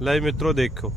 ਲੈ ਮਿੱਤਰੋ ਦੇਖੋ।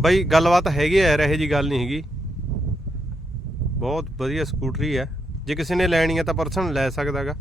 ਬਾਈ ਗੱਲਬਾਤ ਹੈਗੀ ਐ ਰਹੇ ਜੀ ਗੱਲ ਨਹੀਂ ਹੈਗੀ। ਬਹੁਤ ਵਧੀਆ ਸਕੂਟਰੀ ਹੈ ਜੇ ਕਿਸੇ ਨੇ ਲੈਣੀ ਹੈ ਤਾਂ ਪਰਸਨ ਲੈ ਸਕਦਾਗਾ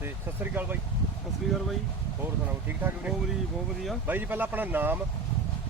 ਤੇ ਸਤਿ ਸ੍ਰੀ ਅਕਾਲ ਬਾਈ ਸਤਿ ਸ੍ਰੀ ਅਕਾਲ ਬਾਈ ਹੋਰ ਸੁਣਾਓ ਠੀਕ ਠਾਕ ਬਹੁਤ ਵਧੀਆ ਬਹੁਤ ਵਧੀਆ ਬਾਈ ਜੀ ਪਹਿਲਾਂ ਆਪਣਾ ਨਾਮ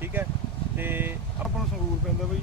ਠੀਕ ਹੈ ਤੇ ਆਪਾਂ ਨੂੰ ਸੰਗਰੂਰ ਪੈਂਦਾ ਬਾਈ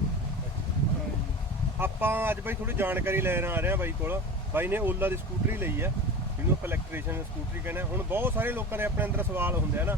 ਆਪਾਂ ਅੱਜ ਬਾਈ ਥੋੜੀ ਜਾਣਕਾਰੀ ਲੈਣ ਆ ਰਹੇ ਬਾਈ ਕੋਲ। ਬਾਈ ਨੇ ਓਲਾ ਦੀ ਸਕੂਟਰੀ ਲਈ ਆ ਜਿਹਨੂੰ ਆਪਾਂ ਇਲੈਕਟ੍ਰੀਸ਼ੀਅਨ ਸਕੂਟਰੀ ਕਹਿੰਦੇ ਹੁਣ ਬਹੁਤ ਸਾਰੇ ਲੋਕਾਂ ਦੇ ਆਪਣੇ ਅੰਦਰ ਸਵਾਲ ਹੁੰਦੇ ਆ ਨਾ।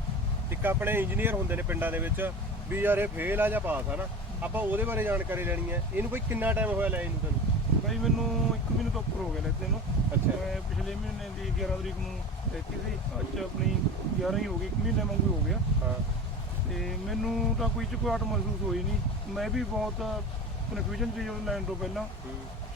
ਇੱਕ ਆਪਣੇ ਇੰਜੀਨੀਅਰ ਹੁੰਦੇ ਨੇ ਪਿੰਡਾਂ ਦੇ ਵਿੱਚ ਵੀ ਯਾਰ ਇਹ ਫੇਲ ਆ ਜਾਂ ਪਾਸ ਆ ਨਾ। ਆਪਾਂ ਉਹਦੇ ਬਾਰੇ ਜਾਣਕਾਰੀ ਲੈਣੀ ਹੈ। ਇਹਨੂੰ ਕੋਈ ਕਿੰਨਾ ਟਾਈਮ ਹੋਇਆ ਲੈ ਇਹਨੂੰ ਤੁਹਾਨੂੰ ਬਾਈ ਮੈਨੂੰ 1 ਮਹੀਨੇ ਤੋਂ ਉੱਪਰ ਹੋ ਗਿਆ ਲੈਤੇ ਨੂੰ ਅੱਛਾ। ਮੈਂ ਪਿਛਲੇ ਮਹੀਨੇ ਦੀ 11 ਤਰੀਕ ਨੂੰ ਲੈਤੀ ਸੀ। ਅੱਜ ਆਪਣੀ 11 ਹੀ ਹੋ ਗਈ 1 ਮਹੀਨੇ ਵਾਂਗੂ ਹੋ ਗਿਆ। ਹਾਂ। ਤੇ ਮੈਨੂੰ ਤਾਂ ਕੋਈ ਚੁਕਾਟ ਮਹਿਸੂਸ ਹੋਈ ਨਹੀਂ। ਮੈਂ ਵੀ ਬਹੁਤ ਕਨਫਿਊਜ਼ਨ ਸੀ ਉਹ ਲੈਣ ਤੋਂ ਪਹਿਲਾਂ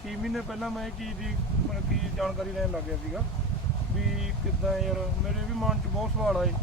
6 ਮਹੀਨੇ ਪਹਿਲਾਂ ਮੈਂ ਇਹ ਚੀਜ਼ ਦੀ ਮਤਲਬ ਕਿ ਜਾਣਕਾਰੀ ਲੈਣ ਲੱਗ ਗਿਆ ਸੀਗਾ ਵੀ ਕਿੱਦਾਂ ਯਾਰ ਮੇਰੇ ਵੀ ਮਨ 'ਚ ਬਹੁਤ ਸਵਾਲ ਆਏ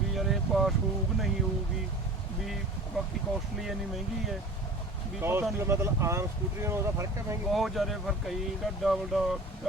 ਵੀ ਯਾਰ ਇਹ ਪਾਸ ਹੋਊ ਕਿ ਨਹੀਂ ਹੋਊਗੀ ਵੀ ਬਾਕੀ ਕਾਸਟਲੀ ਇੰਨੀ ਮਹਿੰਗੀ ਹੈ ਵੀ ਪਤਾ ਨਹੀਂ ਮਤਲਬ ਆਮ ਸਕੂਟਰੀ ਨਾਲ ਉਹਦਾ ਫ਼ਰਕ ਹੈ ਮਹਿੰਗੀ? ਬਹੁਤ ਜ਼ਿਆਦਾ ਫ਼ਰਕ ਹੈ ਜੀ ਡਬਲ ਦਾ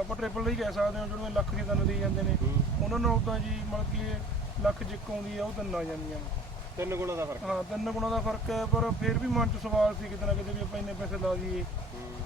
ਆਪਾਂ ਟ੍ਰਿਪਲ ਹੀ ਕਹਿ ਸਕਦੇ ਹਾਂ ਜਿਹੜੀਆਂ ਲੱਖ ਦੀ ਤਿੰਨ ਦੀ ਜਾਂਦੇ ਨੇ ਉਹਨਾਂ ਨਾਲ ਤਾਂ ਜੀ ਮਤਲਬ ਕਿ ਲੱਖ ਜਿੱਕ ਆਉਂਦੀ ਆ ਉਹ ਤਿੰਨ ਆ ਜਾਂਦੀਆਂ ਨੇ। ਤਿੰਨ ਗੁਣਾ ਦਾ ਫ਼ਰਕ ਹਾਂ। ਤਿੰਨ ਗੁਣਾ ਦਾ ਫ਼ਰਕ ਹੈ ਪਰ ਫਿਰ ਵੀ ਮਨ 'ਚ ਸਵਾਲ ਸੀ ਕਿਤੇ ਨਾ ਕਿਤੇ ਵੀ ਆਪਾਂ ਇੰਨੇ ਪੈਸੇ ਲਾ ਦਈਏ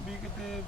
ਵੀ ਕਿਤੇ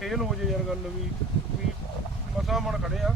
ਫੇਲ ਹੋ ਜੇ ਯਾਰ ਗੱਲ ਵੀ ਵੀ ਮਸਾ ਮਨ ਖੜਿਆ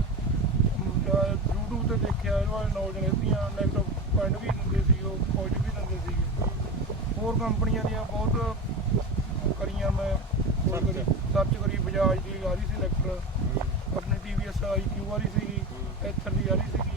YouTube ਤੇ ਦੇਖਿਆ ਬਾਰੇ ਨੌਲੇਜ ਲੈਤੀਆਂ ਨੈਗੇਟਿਵ ਪੁਆਇੰਟ ਵੀ ਦਿੰਦੇ ਸੀ ਉਹ ਪੋਜ਼ਿਟਿਵ ਵੀ ਦਿੰਦੇ ਸੀਗੇ। ਹੋਰ ਕੰਪਨੀਆਂ ਦੀਆਂ ਬਹੁਤ ਕਰੀਆਂ ਮੈਂ ਸਰਚ ਕਰੀ ਬਜਾਜ ਦੀ ਆ ਰਹੀ ਸੀ ਇਲੈਕਟਰ ਆਪਣੀ TVS IQ ਆ ਰਹੀ ਸੀਗੀ ਐਥਰ ਦੀ ਆ ਰਹੀ ਉਹ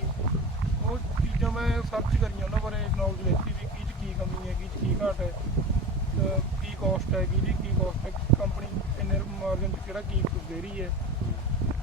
ਚੀਜ਼ਾਂ ਮੈਂ ਸਰਚ ਕਰੀਆਂ ਉਹਨਾਂ ਬਾਰੇ ਨੌਲੇਜ ਲੈਤੀ ਵੀ ਕੀ ਚ ਕੀ ਕਮੀ ਹੈ, ਕੀ ਚ ਕੀ ਘਾਟ ਹੈ ਅਹ ਕੀ ਕਾਸਟ ਹੈ ਕੀ ਕੀ ਕਾਸਟ ਹੈ ਕੰਪਨੀ ਇੰਨੇ ਮਾਰਜਨ 'ਚ ਕਿਹੜਾ ਕੀ ਕੁਝ ਦੇ ਰਹੀ ਹੈ।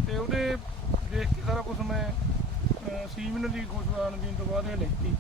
ਤੇ ਉਹਦੇ ਦੇਖ ਕੇ ਸਾਰਾ ਕੁਝ ਮੈਂ ਸੀਮਨ ਦੀ ਖੁਸ਼ਬਾਨ ਦੇਣ ਤੋਂ ਬਾਅਦ ਇਹ ਲੈਤੀ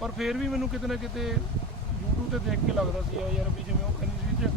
ਪਰ ਫਿਰ ਵੀ ਮੈਨੂੰ ਕਿਤੇ ਨਾ ਕਿਤੇ YouTube ਤੇ ਦੇਖ ਕੇ ਲੱਗਦਾ ਸੀ ਯਾਰ ਵੀ ਜਿਵੇਂ ਉਹ ਕਹਿੰਦੀ ਸੀ ਚ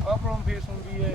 ਆਹ ਪ੍ਰੋਬਲਮ ਫੇਸ ਹੁੰਦੀ ਹੈ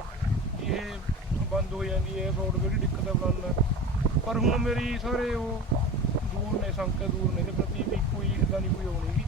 ਕਿ ਇਹ ਬੰਦ ਹੋ ਜਾਂਦੀ ਹੈ ਫਰਾਡ ਕਿਹੜੀ ਦਿੱਕਤ ਹੈ ਬਣਨਾ ਪਰ ਹੁਣ ਮੇਰੀ ਸਾਰੇ ਉਹ ਦੂਰ ਸੰਕਟ ਦੂਰ ਨੇ ਦੇ ਪ੍ਰਤੀ ਵੀ ਕੋਈ ਇਦਾਂ ਦੀ ਕੋਈ ਉਹ ਨਹੀਂ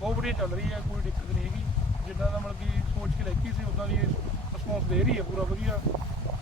ਬਹੁਤ ਵਧੀਆ ਚੱਲ ਰਹੀ ਹੈ, ਕੋਈ ਦਿੱਕਤ ਨਹੀਂ ਹੈਗੀ। ਜਿੱਦਾਂ ਦਾ ਮਤਲਬ ਕਿ ਸੋਚ ਕੇ ਲੈਤੀ ਸੀ, ਉਦਾਂ ਦੀ ਰਿਸਪੌਂਸ ਦੇ ਰਹੀ ਹੈ, ਪੂਰਾ ਵਧੀਆ।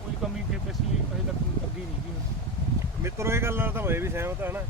ਕੋਈ ਕਮੀ ਕਿਤੇ ਅਜੇ ਤੱਕ ਲੱਗੀ ਨਹੀਂ ਹੈਗੀ। ਮੈਨੂੰ ਮਿੱਤਰੋ, ਇਹ ਗੱਲ ਨਾਲ ਤਾਂ ਮੈਂ ਵੀ ਸਹਿਮਤ ਹਾਂ ਨਾ।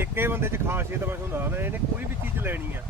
ਇੱਕੇ ਬੰਦੇ 'ਚ ਖਾਸੀਅਤ ਮੈਂ ਤੁਹਾਨੂੰ ਦੱਸਦਾ ਇਹਨੇ ਕੋਈ ਵੀ ਚੀਜ਼ ਲੈਣੀ ਆ,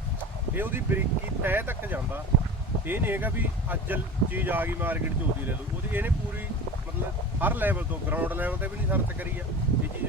ਇਹ ਉਹਦੀ ਬਰੀਕੀ ਤੈਅ ਤੱਕ ਜਾਂਦਾ। ਇਹ ਨਹੀਂ ਹੈਗਾ ਵੀ ਅੱਜ ਚੀਜ਼ ਆ ਗਈ, ਮਾਰਕੀਟ 'ਚ ਉਹਦੀ ਲੈ ਲਓ। ਉਹਦੀ ਇਹਨੇ ਪੂਰੀ ਮਤਲਬ ਹਰ ਲੈਵਲ ਤੋਂ ਗਰਾਊਂਡ ਲੈਵਲ ਤੇ ਵੀ ਨਹੀਂ ਸਰਚ ਕਰੀ ਆ।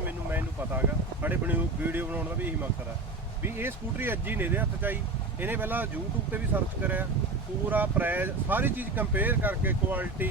ਮੈਨੂੰ ਮੈਨੂੰ ਪਤਾ ਹੈਗਾ। ਸਾਡੇ ਵੀਡੀਓ ਬਣਾਉਣ ਦਾ ਵੀ ਇਹੀ ਮਕਸਦ ਆ ਵੀ ਇਹ ਸਕੂਟਰੀ ਅੱਜ ਹੀ ਨੇ ਇਹਦੇ ਹੱਥ 'ਚ ਆਈ। ਇਹਨੇ ਪਹਿਲਾਂ YouTube ਤੇ ਵੀ ਸਰਚ ਕਰਿਆ। ਪੂਰਾ ਪ੍ਰਾਈਸ ਸਾਰੀ ਚੀਜ਼ ਕੰਪੇਅਰ ਕਰਕੇ ਕੁਆਲਿਟੀ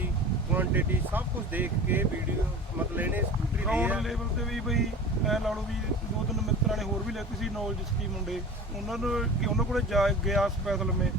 ਕੁਆਂਟੀਟੀ ਸਭ ਕੁਝ ਦੇਖ ਕੇ ਵੀਡੀਓ ਮਤਲਬ ਇਹਨੇ ਸਕੂਟਰੀ ਲਈ ਗਰਾਊਂਡ ਆ। ਲੈਵਲ ਤੇ ਵੀ ਬਈ ਐ ਲਾ ਲਓ ਵੀ ਦੋ ਤਿੰਨ ਮਿੱਤਰਾਂ ਨੇ ਹੋਰ ਵੀ ਲੈਤੀ ਸੀ ਨੌਲੇਜ ਸਕੀ ਮੁੰਡੇ। ਉਹਨਾਂ ਨੂੰ ਕਿ ਉਹਨਾਂ ਕੋਲੇ ਜਾ ਗਿਆ ਸਪੈਸ਼ਲ ਮੈਂ।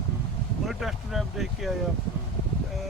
ਉਹਨੇ ਟੈਸਟ ਡਰਾਈਵ ਦੇਖ ਕੇ ਆਇਆ।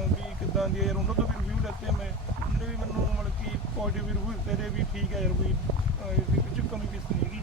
ਵੀ ਕਿੱਦਾਂ ਦੀ ਹੈ ਯਾਰ ਉਹਨਾਂ ਤੋਂ ਵੀ ਰਿਵਿਊ ਲੈਤੇ ਮੈਂ ਉਹਨੇ ਵੀ ਮੈਨੂੰ ਮਤਲਬ ਕਿ ਪੋਜ਼ਿਟਿਵ ਰਿਵਿਊ ਦਿੱਤੇ ਨੇ ਵੀ ਠੀਕ ਹੈ ਯਾਰ ਵੀ, ਅਹ, ਇਸ ਵਿੱਚ ਕਮੀ ਕਿਸ ਨਹੀਂ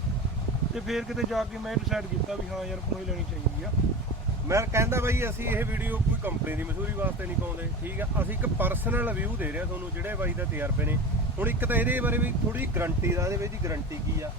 ਤੇ ਫਿਰ ਕਿਤੇ ਜਾ ਕੇ ਮੈਂ ਡਿਸਾਈਡ ਕੀਤਾ ਵੀ ਹਾਂ ਯਾਰ ਕੋਈ ਲੈਣੀ ਚਾਹੀਦੀ ਆ। ਮੈਂ ਕਹਿੰਦਾ ਬਾਈ, ਅਸੀਂ ਇਹ ਵੀਡੀਓ ਕੋਈ ਕੰਪਨੀ ਦੀ ਮਸ਼ਹੂਰੀ ਵਾਸਤੇ ਨਹੀਂ ਪਾਉਂਦੇ, ਠੀਕ ਆ? ਅਸੀਂ ਇੱਕ ਪਰਸਨਲ ਰਿਵਿਊ ਦੇ ਰਹੇ ਹਾਂ ਤੁਹਾਨੂੰ, ਜਿਹੜੇ ਬਾਈ ਦਾ ਤਜਰਬੇ ਨੇ। ਹੁਣ ਇੱਕ ਤਾਂ ਇਹਦੇ ਬਾਰੇ ਵੀ ਥੋੜੀ ਗਰੰਟੀ ਦਾ ਇਹਦੇ ਵਿੱਚ ਦੀ ਗਰੰਟੀ ਕੀ ਆ?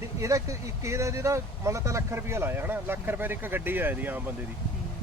ਤੇ ਇਹਦਾ ਇੱਕ ਇੱਕ ਇਹਦਾ ਜਿਹੜਾ ਮੰਨ ਤਾ ਲੱਖ ਰੁਪਇਆ ਲਾਇਆ, ਹਨਾ? ਲੱਖ ਰੁਪਏ ਦੀ ਇੱਕ ਗੱਡੀ ਆ ਜਾਂਦੀ ਆਮ ਬੰਦੇ ਦੀ।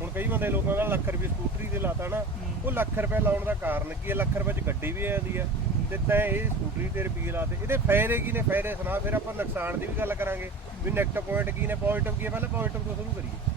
ਹੁਣ ਕਈ ਬੰਦੇ ਲੋਕਾਂ ਦਾ ਲੱਖ ਰੁਪਏ ਸਕੂਟਰੀ ਤੇ ਲਾਤਾ ਨਾ ਉਹ ਲੱਖ ਰੁਪਏ ਲਾਉਣ ਦਾ ਕਾਰਨ ਕੀ ਹੈ ਲੱਖ ਰੁਪਏ ਚ ਗੱਡੀ ਵੀ ਆ ਜਾਂਦੀ ਆ। ਤੇ ਤੈਂ ਇਹ ਸਕੂਟਰੀ ਤੇ ਰੁਪਏ ਲਾਤੇ ਇਹਦੇ ਫਾਇਦੇ ਕੀ ਨੇ? ਫਾਇਦੇ ਸੁਣਾ ਫਿਰ ਆਪਾਂ ਨੁਕਸਾਨ ਦੀ ਵੀ ਗੱਲ ਕਰਾਂਗੇ। ਵੀ ਨੈਗੇਟਿਵ ਪੁਆਇੰਟ ਕੀ ਨੇ? ਪੋਜ਼ਿਟਿਵ ਕੀ ਹੈ? ਪਹਿਲਾਂ ਪੋਜ਼ਿਟਿਵ ਤੋਂ ਸ਼ੁਰੂ ਕਰੀਏ।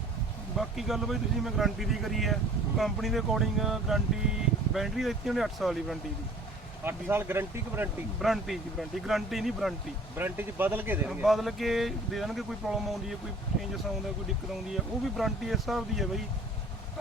ਬਾਕੀ ਗੱਲ ਬਈ ਤੁਸੀਂ ਮੈਂ ਗਾਰੰਟੀ ਦੀ ਕਰੀ ਹੈ ਕੰਪਨੀ ਦੇ ਅਕੋਰਡਿੰਗ ਗਾਰੰਟੀ ਬੈਟਰੀ ਦਿੱਤੀ ਉਹਨੇ 8 ਸਾਲ ਦੀ ਵਾਰੰਟੀ ਦੀ। 8 ਸਾਲ ਗਾਰੰਟੀ ਕਿ ਵਾਰੰਟੀ ਵਾਰੰਟੀ ਦੀ ਵਾਰੰਟੀ ਗਾਰੰਟੀ ਨਹੀਂ ਵਾਰੰਟੀ ਵਾਰੰਟੀ ਚ ਬਦਲ ਕੇ ਦੇਣਗੇ। ਬਦਲ ਕੇ ਦੇ ਦੇਣਗੇ ਕੋਈ ਪ੍ਰੋਬਲਮ ਆਉਂਦੀ ਹੈ ਕੋਈ ਚੇਂਜਸ ਆਉਂਦਾ ਕੋਈ ਦਿੱਕਤ ਆਉਂਦੀ ਹੈ ਉਹ ਵੀ ਵਾਰੰਟੀ ਇਸ ਹਿਸਾਬ ਦੀ ਹੈ ਬਈ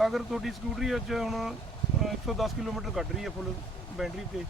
ਅਗਰ ਤੁਹਾਡੀ ਸਕੂਟਰੀ ਅੱਜ ਹੁਣ ਅਹ, 110 ਕਿਲੋਮੀਟਰ ਕੱਢ ਰਹੀ ਹੈ ਫੁੱਲ ਬੈਟਰੀ ਤੇ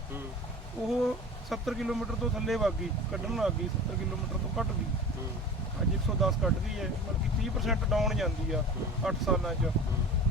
ਉਹ 70 ਕਿਲੋਮੀਟਰ ਤੋਂ ਥੱਲੇ ਵਗ ਗਈ ਕੱਢਣ ਲੱਗ ਗਈ 70 ਕਿਲੋਮੀਟਰ ਤੋਂ ਘੱਟ ਗਈ। ਅੱਜ 110 ਕੱਢ ਰਹੀ ਹੈ ਮਤਲਬ ਕਿ 30% ਡਾਊਨ ਜਾਂਦੀ ਆ 8 ਸਾਲਾਂ 'ਚ।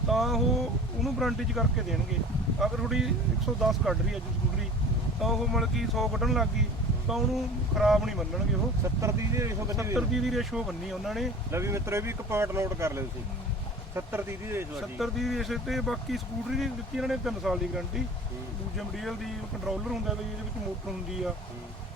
ਤਾਂ ਉਹ ਉਹਨੂੰ ਵਾਰੰਟੀ 'ਚ ਕਰਕੇ ਦੇਣਗੇ। ਅਗਰ ਥੋੜੀ 110 ਕੱਢ ਰਹੀ ਹੈ ਅੱਜ ਸਕੂਟਰੀ ਤਾਂ ਉਹ ਮਤਲਬ ਕਿ 100 ਕੱਢਣ ਲੱਗ ਗਈ ਤਾਂ ਉਹਨੂੰ ਖਰਾਬ ਨਹੀਂ ਮੰਨਣਗੇ ਉਹ। 70 ਦੀ ਦੇ 150 70 ਦੀ ਦੀ ਰੇਸ਼ੋ ਬੰਨੀ ਉਹਨਾਂ ਨੇ। ਲਵੀ ਮਿੱਤਰੋ ਇਹ ਵੀ ਇੱਕ ਪੁਆਇੰਟ ਨੋਟ ਕਰ ਲਿਓ ਤੁਸੀਂ। 70 ਦੀ ਦੀ ਰੇਸ ਵਾਜੀ 70 ਦੀ ਰੇਸ ਤੇ ਬਾਕੀ ਸਕੂਟਰੀ ਦੀ ਦਿੱਤੀ ਇਹਨਾਂ ਨੇ 3 ਸਾਲ ਦੀ ਗਾਰੰਟੀ। ਦੂਜੇ ਮਟੀਰੀਅਲ ਦੀ ਕੰਟਰੋਲਰ ਹੁੰਦਾ ਬਈ ਇਹਦੇ ਵਿੱਚ ਮੋਟਰ ਹੁੰਦੀ ਆ।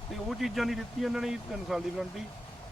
ਤੇ ਉਹ ਚੀਜ਼ਾਂ ਨਹੀਂ ਦਿੱਤੀਆਂ ਇਹਨਾਂ ਨੇ 3 ਸਾਲ ਦੀ ਵਾਰੰਟੀ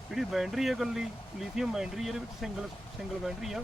ਜਿਹੜੀ ਬੈਟਰੀ ਹੈ ਇਕੱਲੀ ਲੀਥੀਅਮ ਬੈਟਰੀ ਇਹਦੇ ਵਿੱਚ ਸਿੰਗਲ ਸਿੰਗਲ ਬੈਟਰੀ ਆ।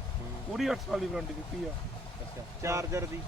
ਉਹਦੀ 8 ਸਾਲ ਦੀ ਵਾਰੰਟੀ ਦਿੱਤੀ ਆ। ਅੱਛਾ ਚਾਰਜਰ ਦੀ?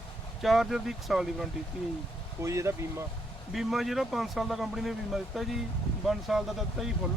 ਚਾਰਜਰ ਦੀ 1 ਸਾਲ ਦੀ ਵਾਰੰਟੀ ਦਿੱਤੀ ਹੈ ਜੀ। ਕੋਈ ਇਹਦਾ ਬੀਮਾ? ਬੀਮਾ ਜਿਹੜਾ 5 ਸਾਲ ਦਾ ਕੰਪਨੀ ਨੇ ਬੀਮਾ ਦਿੱਤਾ ਜੀ। 1 ਸਾਲ ਦਾ ਦਿੱਤਾ ਜੀ ਫੁੱਲ।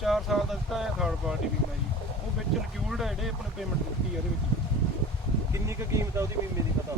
4 ਸਾਲ ਦਾ ਦਿੱਤਾ ਹੈ ਥਰਡ ਪਾਰਟੀ ਬੀਮਾ ਜੀ। ਵਿੱਚ ਇਨਕਲੂਡ ਹੈ ਜਿਹੜੇ ਆਪਣੇ ਪੇਮੈਂਟ ਦਿੱਤੀ ਹੈ ਇਹਦੇ ਵਿੱਚ। ਕਿੰਨੀ ਕੁ ਕੀਮਤ ਆ ਉਹਦੀ ਬੀਮੇ ਦੀ ਪਤਾ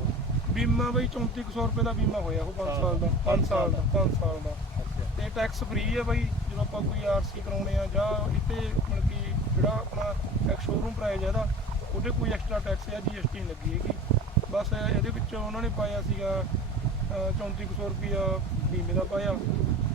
ਬੀਮਾ ਬਈ 3400 ਰੁਪਏ ਦਾ ਬੀਮਾ ਹੋਇਆ ਉਹ 5 ਹਾਂ, ਸਾਲ ਦਾ 5 ਸਾਲ ਦਾ 5 ਸਾਲ ਦਾ। ਤੇ ਟੈਕਸ ਫ੍ਰੀ ਹੈ ਬਾਈ ਜਦੋਂ ਆਪਾਂ ਕੋਈ ਆਰਸੀ ਕਰਾਉਣੇ ਆ ਜਾਂ ਇੱਥੇ ਮਤਲਬ ਕਿ ਜਿਹੜਾ ਆਪਣਾ ਇੱਕ ਸ਼ੋਰੂਮ ਪ੍ਰਾਈਸ ਹੈ ਇਹਦਾ ਉਹਦੇ ਕੋਈ ਐਕਸਟਰਾ ਟੈਕਸ ਜਾਂ ਜੀਐਸਟੀ ਨਹੀਂ ਲੱਗੀ ਹੈਗੀ। ਬਸ ਇਹਦੇ ਵਿੱਚ ਉਹਨਾਂ ਨੇ ਪਾਇਆ ਸੀਗਾ ਅਹ, 3400 ਰੁਪਿਆ ਬੀਮੇ ਦਾ ਪਾਇਆ।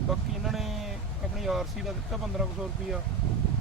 ਬਾਕੀ ਇਹਨਾਂ ਨੇ ਆਪਣੀ ਆਰਸੀ ਦਾ ਦਿੱਤਾ 1500 ਰੁਪਿਆ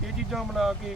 ਇਹ ਚੀਜ਼ਾਂ ਮਿਲਾ ਕੇ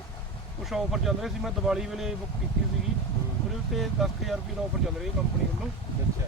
ਕੁਛ ਆਫਰ ਚੱਲ ਰਹੇ ਸੀ ਮੈਂ ਦੀਵਾਲੀ ਵੇਲੇ ਬੁੱਕ ਕੀਤੀ ਸੀਗੀ। ਉਹਦੇ ਉੱਤੇ 10000 ਰੁਪਏ ਦਾ ਆਫਰ ਚੱਲ ਰਿਹਾ ਕੰਪਨੀ ਵੱਲੋਂ। ਅੱਛਾ।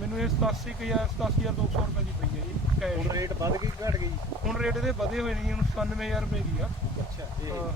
ਮੈਨੂੰ ਇਹ 87000 87200 ਰੁਪਏ ਦੀ ਪਈ ਹੈ ਜੀ ਹੁਣ ਰੇਟ ਵੱਧ ਗਈ ਘਟ ਗਈ? ਹੁਣ ਰੇਟ ਇਹਦੇ ਵਧੇ ਹੋਏ ਨੇ ਹੁਣ 97000 ਰੁਪਏ ਦੀ ਆ। ਅੱਛਾ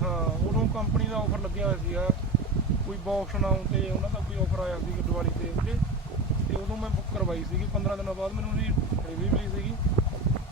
ਹਾਂ ਉਦੋਂ ਕੰਪਨੀ ਦਾ ਆਫਰ ਲੱਗਿਆ ਹੋਇਆ ਸੀਗਾ। ਕੋਈ ਬਾਕਸ ਨਾਉ ਤੇ ਉਹਨਾਂ ਦਾ ਕੋਈ ਆਫਰ ਆਇਆ ਸੀ ਦੀਵਾਲੀ ਤੇ ਉੱਤੇ। ਤੇ ਉਦੋਂ ਮੈਂ ਬੁੱਕ ਕਰਵਾਈ ਸੀਗੀ 15 ਦਿਨਾਂ ਬਾਅਦ ਮੈਨੂੰ ਉਹਦੀ ਡਿਲੀਵਰੀ ਮਿਲੀ ਸੀਗੀ।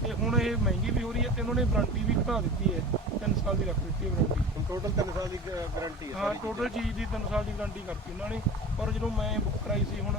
ਤੇ ਹੁਣ ਇਹ ਮਹਿੰਗੀ ਵੀ ਹੋ ਰਹੀ ਹੈ ਤੇ ਉਹਨਾਂ ਨੇ ਵਾਰੰਟੀ ਵੀ ਘਟਾ ਦਿੱਤੀ ਹੈ। 3 ਸਾਲ ਦੀ ਰੱਖ ਦਿੱਤੀ ਹੈ ਵਾਰੰਟੀ ਟੋਟਲ 3 ਸਾਲ ਦੀ ਗਾਰੰਟੀ ਹੈ ਹਾਂ ਟੋਟਲ ਚੀਜ਼ ਦੀ। 3 ਸਾਲ ਦੀ ਵਾਰੰਟੀ ਕਰਤੀ ਉਹਨਾਂ ਨੇ। ਪਰ ਜਦੋਂ ਮੈਂ ਬੁੱਕ ਕਰਾਈ ਸੀ ਹੁਣ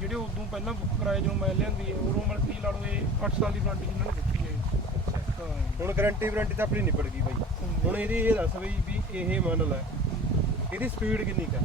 ਜਿਹੜੇ ਉਦੋਂ ਪਹਿਲਾਂ ਬੁੱਕ ਕਰਾਏ ਜਦੋਂ ਮੈਂ ਲਿਆਂਦੀ ਹੈ ਉਦੋਂ ਕੀ ਲਾ ਲਓ ਇਹ 8 ਸਾਲ ਦੀ ਵਾਰੰਟੀ ਇਹਨਾਂ ਨੇ ਦਿੱਤੀ ਹੈ। ਹੁਣ ਗਾਰੰਟੀ ਵਾਰੰਟੀ ਤਾਂ ਆਪਣੀ ਨਿਬੜ ਗਈ ਬਾਈ। ਹੁਣ ਇਹਦੀ ਇਹ ਦੱਸ ਬਈ ਵੀ ਇਹ ਮਾਡਲ ਹੈ ਇਹਦੀ ਸਪੀਡ ਕਿੰਨੀ ਕਾ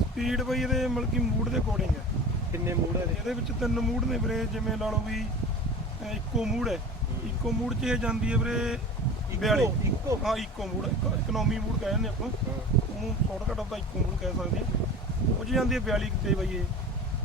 ਸਪੀਡ ਬਈ ਇਹਦੇ ਮਤਲਬ ਕਿ ਮੂਡ ਦੇ ਅਕੋਰਡਿੰਗ ਹੈ ਕਿੰਨੇ ਮੂਡ ਹੈ ਇਹਦੇ? ਵਿੱਚ ਤਿੰਨ ਮੂਡ ਨੇ ਵੀਰੇ ਜਿਵੇਂ ਲਾ ਲਓ ਵੀ ਇੱਕੋ ਮੂਡ ਹੈ। ਇੱਕੋ ਮੂਡ 'ਚ ਇਹ ਜਾਂਦੀ ਹੈ ਵੀਰੇ 42 ਇੱਕੋ ਹਾਂ ਇੱਕੋ ਮੂਡ ਇਕਨੋਮੀ ਮੂਡ ਕਹਿੰਦੇ ਆਪਾਂ। ਹਾਂ ਉਹਨੂੰ ਸ਼ਾਰਟਕਟ ਆਪਾਂ ਇੱਕੋ ਮੂਡ ਕਹਿ ਸਕਦੇ ਹਾਂ। ਉਹ 'ਚ ਜਾਂਦੀ ਹੈ 42 ਤੇ ਬਈ ਇਹ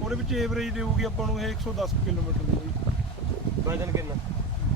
ਉਹਦੇ ਵਿੱਚ ਐਵਰੇਜ ਦੇਊਗੀ ਆਪਾਂ ਨੂੰ ਇਹ 110 ਕਿਲੋਮੀਟਰ ਦੀ ਬਈ ਵਜਨ ਕਿੰਨਾ?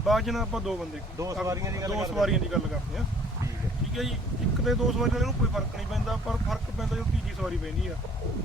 ਬਾਜਣਾ ਆਪਾਂ ਦੋ ਬੰਦੇ ਦੋ ਸਵਾਰੀਆਂ ਦੀ ਗੱਲ ਦੋ ਕਰਦੇ ਹਾਂ। ਸਵਾਰੀਆਂ ਦੀ ਗੱਲ ਕਰਦੇ ਹਾਂ। ਠੀਕ ਹੈ। ਠੀਕ ਹੈ ਜੀ। ਇੱਕ ਤੇ ਦੋ ਸਵਾਰੀਆਂ ਨਾਲ ਇਹਨੂੰ ਕੋਈ ਫ਼ਰਕ ਨਹੀਂ ਪੈਂਦਾ ਪਰ ਫ਼ਰਕ ਪੈਂਦਾ ਜਦੋਂ ਤੀਜੀ ਸਵਾਰੀ ਪੈਂਦੀ ਆ।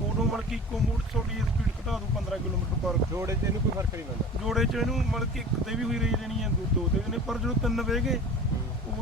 ਉਦੋਂ ਮਤਲਬ ਕਿ ਇੱਕੋ ਮੂਡ ਤੁਹਾਡੀ ਸਪੀਡ ਘਟਾ ਦੂ 15 ਕਿਲੋਮੀਟਰ ਪਰ। ਜੋੜੇ 'ਚ ਇਹਨੂੰ ਕੋਈ ਫ਼ਰਕ ਨਹੀਂ ਪੈਂਦਾ। ਜੋੜੇ ਚ ਇਹਨੂੰ ਮਤਲਬ ਕਿ ਇੱਕ ਤੇ ਵੀ ਹੋਈ ਰਹੀ ਦੇਣੀ ਹੈ ਦੋ ਤੇ ਵੀ ਨੇ। ਪਰ ਜਦੋਂ ਤਿੰਨ ਵੇ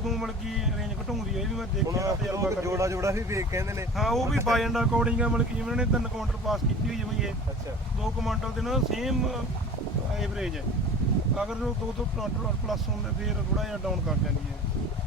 ਉਦੋਂ ਮਤਲਬ ਕਿ ਰੇਂਜ ਘਟਾਉਂਦੀ ਹੈ ਇਹ ਵੀ ਮੈਂ ਦੇਖਿਆ ਤੇ ਲੋਕ ਜੋੜਾ ਜੋੜਾ ਵੀ ਵੇਖ ਕਹਿੰਦੇ ਨੇ। ਹਾਂ ਉਹ ਵੀ ਬਾਜਨ ਦਾ ਅਕੋਰਡਿੰਗ ਹੈ ਮਤਲਬ ਕਿ ਜਿਵੇਂ ਇਹਨਾਂ ਨੇ ਤਿੰਨ ਕਾਊਂਟਰ ਪਾਸ ਕੀਤੀ ਹੋਈ ਹੈ ਬਈ ਇਹ। ਅੱਛਾ। ਦੋ ਕਮਾਂਡਰ ਦੇ ਨਾਲ ਸੇਮ ਐਵਰੇਜ ਹੈ ਅਗਰ ਜੋ ਦੋ ਦੋ ਪਲੱਸ ਹੁੰਦੇ ਫਿਰ ਥੋੜਾ ਜਿਹਾ ਡਾਊਨ ਕਰ ਜਾਂਦੀ ਹੈ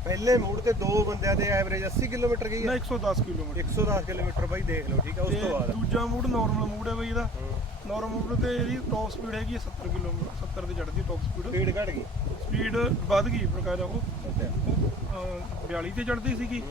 ਪਹਿਲੇ ਮੂਡ ਤੇ ਦੋ ਬੰਦਿਆਂ ਦੇ ਐਵਰੇਜ 80 ਕਿਲੋਮੀਟਰ ਗਈ ਹੈ 110 ਕਿਲੋਮੀਟਰ। 110 ਕਿਲੋਮੀਟਰ ਬਾਈ ਦੇਖ ਲਓ ਠੀਕ ਹੈ ਉਸ ਤੋਂ ਤੇ ਬਾਅਦ। ਦੂਜਾ ਮੂਡ ਨਾਰਮਲ ਮੂਡ ਹੈ ਬਈ ਇਹਦਾ। ਨਾਰਮਲ ਮੂਡ ਤੇ ਇਹਦੀ ਟੌਪ ਸਪੀਡ ਹੈਗੀ ਹੈ 70 ਕਿਲੋਮੀਟਰ 70 ਤੇ ਚੜਦੀ ਟੌਪ ਸਪੀਡ ਸਪੀਡ ਘਟ ਗਈ। ਸਪੀਡ ਵੱਧ ਗਈ ਪ੍ਰਕਾਰ ਉਹ ਅੱਛਾ ਉਹ, ਅਹ, 42 ਤੇ ਚੜਦੀ ਸੀਗੀ।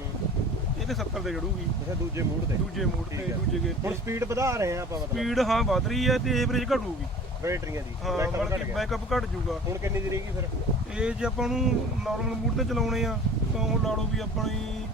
ਇਹ ਤੇ 70 ਤੇ ਚੜੂਗੀ ਅੱਛਾ ਦੂਜੇ ਮੂਡ ਤੇ। ਦੂਜੇ ਮੋੜ ਤੇ। ਦੂਜੇ ਗੇਅਰ ਹੁਣ ਸਪੀਡ ਵਧਾ ਰਹੇ ਆ ਆਪਾਂ ਮਤਲਬ। ਸਪੀਡ ਹਾਂ ਵੱਧ ਰਹੀ ਹੈ ਤੇ ਐਵਰੇਜ ਘਟੂਗੀ। ਬੈਟਰੀਆਂ ਦੀ। ਹਾਂ ਮਤਲਬ ਕਿ। ਬੈਕਅਪ ਘਟ ਜਾਊਗਾ। ਹੁਣ ਕਿੰਨੀ ਦੀ ਰਹੇਗੀ ਫਿਰ? ਇਹ ਜੇ ਆਪਾਂ ਨੂੰ ਨਾਰਮਲ ਮੋਡ ਤੇ ਚਲਾਉਣੇ ਆ ਤਾਂ ਉਹ ਲਾ ਲਓ ਵੀ ਆਪਣੀ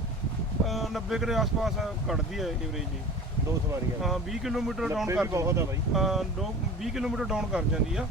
ਅਹ, 90 ਦੇ ਆਸ-ਪਾਸ ਕੱਢਦੀ ਹੈ ਐਵਰੇਜ ਜੀ। ਦੋ ਸਵਾਰੀਆਂ ਹਾਂ 20 ਕਿਲੋਮੀਟਰ ਡਾਊਨ 90 ਕਰ ਬਹੁਤ ਆ ਬਾਈ। ਹਾਂ ਦੋ 20 ਕਿਲੋਮੀਟਰ ਡਾਊਨ ਕਰ ਜਾਂਦੀ ਆ।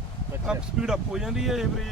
ਅਪ ਸਪੀਡ ਅਪ ਹੋ ਜਾਂਦੀ ਹੈ ਐਵਰੇਜ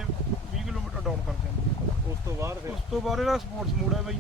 20 ਕਿਲੋਮੀਟਰ ਡਾਊਨ ਕਰ ਹੈ ਉਸ ਤੋਂ ਬਾਅਦ ਫਿਰ? ਉਸ ਤੋਂ ਬਾਅਦ ਇਹਦਾ ਸਪੋਰਟਸ ਮੋਡ ਹੈ ਬਾਈ।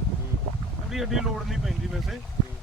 ਉਹਦੀ ਐਡੀ ਲੋਡ ਨਹੀਂ ਪੈਂਦੀ ਵੈਸੇ।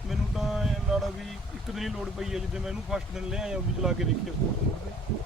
ਮੈਨੂੰ ਤਾਂ ਐਂ ਲੱਗਦਾ ਵੀ ਇੱਕ ਦਿਨ ਹੀ ਲੋਡ ਪਈ ਹੈ ਜਿੱਦੇ ਮੈਂ ਇਹਨੂੰ ਫਸਟ ਦਿਨ ਲਿਆ ਉਹਦੀ ਚਲਾ ਕੇ ਦੇਖੀ ਸਪੋਰਟਸ ਮੋਡ ਤੇ।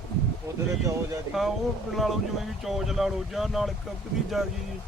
ਉਹਦੇ ਵਿੱਚ ਆਓ ਜਾ ਜੀ ਹਾਂ ਉਹ ਲਾ ਲਓ ਜਿਵੇਂ ਵੀ ਚੌਜ ਲਾ ਲਓ ਜਾਂ ਨਾਲ ਇੱਕ ਭਤੀਜਾ ਜੀ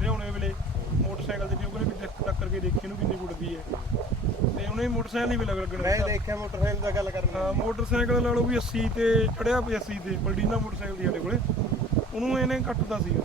ਲਿਆਉਣੇ ਵੇਲੇ ਮੋਟਰਸਾਈਕਲ ਤੇ ਵੀ ਉਹਨੇ ਵੀ ਟੱਕ ਟੱਕਰ ਕੇ ਦੇਖੀ ਇਹਨੂੰ ਕਿੰਨੀ ਉੱਡਦੀ ਹੈ। ਤੇ ਉਹਨੇ ਮੋਟਰਸਾਈਕਲ ਨਹੀਂ ਵੀ ਲੱਗ ਲੱਗਣ ਮੈਂ। ਦੇਖਿਆ ਮੋਟਰਸਾਈਕਲ ਦਾ ਗੱਲ ਕਰਨ। ਹਾਂ ਮੋਟਰਸਾਈਕਲ ਲਾ ਲਓ ਵੀ 80 ਤੇ ਚੜਿਆ ਪਿਆ 80 ਤੇ ਪਲਟੀਨਾ ਮੋਟਰਸਾਈਕਲ ਦੀ ਸਾਡੇ ਕੋਲੇ। ਉਹਨੂੰ ਇਹਨੇ ਕੱਟਦਾ ਸੀਗਾ।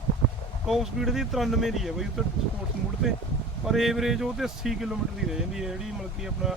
ਟੌਪ ਸਪੀਡ ਦੀ 93 ਦੀ ਹੈ ਬਈ ਉੱਤੇ ਸਪੋਰਟਸ ਮੋਡ ਤੇ। ਪਰ ਐਵਰੇਜ ਉਹ ਤੇ 80 ਕਿਲੋਮੀਟਰ ਦੀ ਰਹਿ ਜਾਂਦੀ ਹੈ ਜਿਹੜੀ ਮਤਲਬ ਕਿ ਆਪਣਾ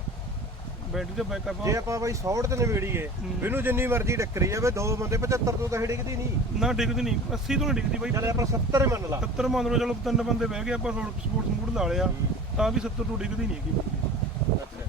ਬੈਟਰੀ ਦਾ ਬੈਕਅਪ ਜੇ ਆਪਾਂ ਬਾਈ 100 ਤੇ ਨਵੇੜੀਏ ਹੂੰ। ਇਹਨੂੰ ਜਿੰਨੀ ਮਰਜ਼ੀ ਟੱਕਰੀ ਜਾਵੇ ਦੋ ਬੰਦੇ 75 ਤੋਂ ਤਾਂ ਡਿੱਗਦੀ ਨਹੀਂ। ਨਾ ਡਿੱਗਦੀ ਨਹੀਂ। 80 ਤੋਂ ਨਹੀਂ ਡਿੱਗਦੀ ਬਾਈ। ਚਲੇ ਆਪਾਂ 70 ਮੰਨ ਲਾ। 70 ਮੰਨ ਲਓ ਚਲੋ ਤਿੰਨ ਬੰਦੇ ਬਹਿ ਗਏ ਆਪਾਂ ਸਪੋਰਟਸ ਮੋਡ ਲਾ ਲਿਆ ਤਾਂ ਵੀ 70 ਤੋਂ ਡਿੱਗਦੀ ਨਹੀਂ ਹੈਗੀ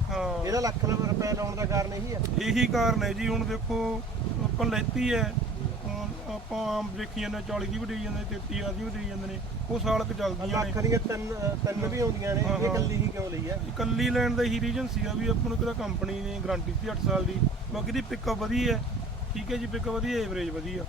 ਹਾਂ। ਇਹਦਾ ਲੱਖ ਰੁਪਏ ਲਾਉਣ ਦਾ ਕਾਰਨ ਇਹੀ ਆ ਇਹੀ ਕਾਰਨ ਹੈ ਜੀ ਹੁਣ ਦੇਖੋ ਆਪਾਂ ਲੈਤੀ ਹੈ ਆਪਾਂ ਆਮ ਦੇਖੀ ਜਾਂਦੇ 40 ਦੀ ਵੀ ਦੇਈ ਜਾਂਦੇ 33 ਦੀ ਵੀ ਦੇਈ ਜਾਂਦੇ ਨੇ ਉਹ ਸਾਲ ਕ ਚੱਲਦੀਆਂ ਲੱਖ ਨੇ ਦੀਆਂ ਤਿੰਨ ਤਿੰਨ ਵੀ ਆਉਂਦੀਆਂ ਨੇ ਇਹ ਹਾਂ। ਕੱਲੀ ਹੀ ਕਿਉਂ ਲਈ ਆ? ਇਕੱਲੀ ਲੈਣ ਦਾ ਹੀ ਰੀਜਨ ਸੀਗਾ ਵੀ ਆਪਾਂ ਨੂੰ ਕਿਹਦਾ ਕੰਪਨੀ ਨੇ ਗਾਰੰਟੀ ਸੀ 8 ਸਾਲ ਦੀ। ਬਾਕੀ ਦੀ ਪਿਕਅਪ ਵਧੀ ਹੈ ਠੀਕ ਹੈ ਜੀ ਪਿਕਅਪ ਵਧੀਆ ਐਵਰੇਜ ਵਧੀਆ।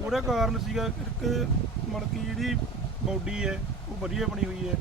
ਉਹਦਾ ਕਾਰਨ ਸੀਗਾ ਇੱਕ ਮਤਲਬ ਕਿ ਜਿਹੜੀ ਬਾਡੀ ਹੈ ਉਹ ਵਧੀਆ ਬਣੀ ਹੋਈ ਹੈ।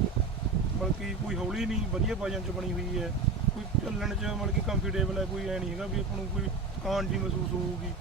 ਮਤਲਬ ਕਿ ਕੋਈ ਹੌਲੀ ਨਹੀਂ ਵਧੀਆ ਵਜਨ ਚ ਬਣੀ ਹੋਈ ਹੈ। ਕੋਈ ਚੱਲਣ ਚ ਮਤਲਬ ਕਿ ਕੰਫਰਟੇਬਲ ਹੈ ਕੋਈ ਐ ਨਹੀਂ ਹੈਗਾ ਵੀ ਆਪਾਂ ਨੂੰ ਕੋਈ ਥਕਾਨ ਜੀ ਮਹਿਸੂਸ ਹੋਊਗੀ।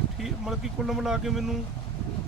ਕੋਈ ਠੀਕ ਮਤਲਬ ਕਿ ਕੁੱਲ ਮਿਲਾ ਕੇ ਮੈਨੂੰ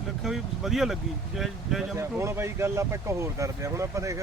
ਲੱਗਿਆ ਵੀ ਵਧੀਆ ਲੱਗੀ ਜੈ ਜੈ ਜੰਪ ਹੁਣ ਬਾਈ ਗੱਲ ਆਪਾਂ ਇੱਕ ਹੋਰ ਕਰਦੇ ਆ ਹੁਣ ਆਪਾਂ ਦੇਖ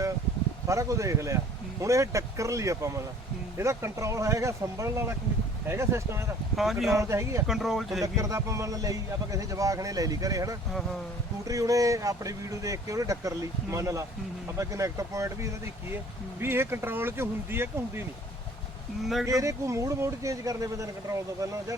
ਸਾਰਾ ਕੁਝ ਦੇਖ ਲਿਆ। ਹੁਣ ਇਹ ਟੱਕਰ ਲਈ ਆਪਾਂ ਮਤਲਬ। ਇਹਦਾ ਕੰਟਰੋਲ ਹੈਗਾ ਸੰਭਲਣ ਵਾਲਾ ਕਿ ਹੈਗਾ ਸਿਸਟਮ ਇਹਦਾ? ਹਾਂ ਜੀ, Control ਹਾਂ। ਚ ਹੈਗੀ ਆ। ਕੰਟਰੋਲ ਚ ਡੱਕਰ ਦਾ ਆਪਾਂ ਮੰਨ ਲਈ ਆਪਾਂ ਕਿਸੇ ਜਵਾਕ ਨੇ ਲੈ ਲਈ ਘਰੇ ਹਨਾ? ਹਾਂ ਹਾਂ। ਸਕੂਟਰੀ ਉਹਨੇ ਆਪਣੀ ਵੀਡੀਓ ਦੇਖ ਕੇ ਉਹਨੇ ਡੱਕਰ ਲਈ ਮੰਨ ਲਾ। ਆਪਾਂ ਕਨੈਕਟ ਪੁਆਇੰਟ ਵੀ ਇਹਦਾ ਦੇਖੀਏ ਵੀ ਇਹ ਕੰਟਰੋਲ 'ਚ ਹੁੰਦੀ ਹੈ ਕਿ ਹੁੰਦੀ ਨਹੀਂ? ਇਹਦੇ ਕੋਈ ਮੂਡ ਮੋਡ ਚੇਂਜ ਕਰਨੇ ਪੈਂਦੇ ਨੇ ਕੰਟਰੋਲ ਤੋਂ ਪਹਿਲਾਂ ਜਾਂ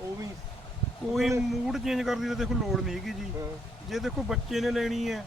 ਉਹ ਵੀ ਕੋਈ ਮੂਡ ਚੇਂਜ ਕਰਦੀ ਤਾਂ ਦੇਖੋ ਲੋੜ ਨਹੀਂ ਹੈਗੀ ਜੀ। ਜੇ ਦੇਖੋ ਬੱਚੇ ਨੇ ਲੈਣੀ ਹੈ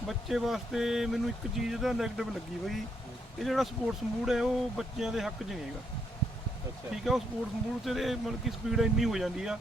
ਬੱਚੇ ਵਾਸਤੇ ਮੈਨੂੰ ਇੱਕ ਚੀਜ਼ ਦਾ 네ਗੇਟਿਵ ਲੱਗੀ ਬਈ। ਇਹ ਜਿਹੜਾ ਸਪੋਰਟਸ ਮੂਡ ਹੈ ਉਹ ਬੱਚਿਆਂ ਦੇ ਹੱਕ 'ਚ ਨਹੀਂ ਹੈਗਾ। ਅੱਛਾ। ਠੀਕ ਹੈ ਉਹ ਸਪੋਰਟਸ ਮੂਡ ਤੇ ਇਹ ਮਤਲਬ ਕਿ ਸਪੀਡ ਇੰਨੀ ਹੋ ਜਾਂਦੀ ਆ।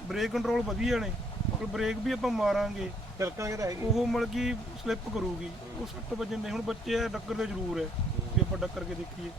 ਬ੍ਰੇਕ ਕੰਟਰੋਲ ਵਧੀਆ ਨੇ ਅਗਰ ਬ੍ਰੇਕ ਵੀ ਆਪਾਂ ਮਾਰਾਂਗੇ। ਤਿਲਕਾਂਗੇ ਤਾਂ ਹੈਗੀ। ਉਹ ਮਤਲਬ ਕਿ ਸਲਿੱਪ ਕਰੂਗੀ। ਉਹ ਸੱਟ ਵੱਜਣ ਦੇ ਹੁਣ ਬੱਚੇ ਆ ਡੱਕਰ ਦੇ ਜ਼ਰੂਰ ਹੈ। ਵੀ ਆਪਾਂ ਡੱਕਰ ਕੇ ਦੇਖੀਏ।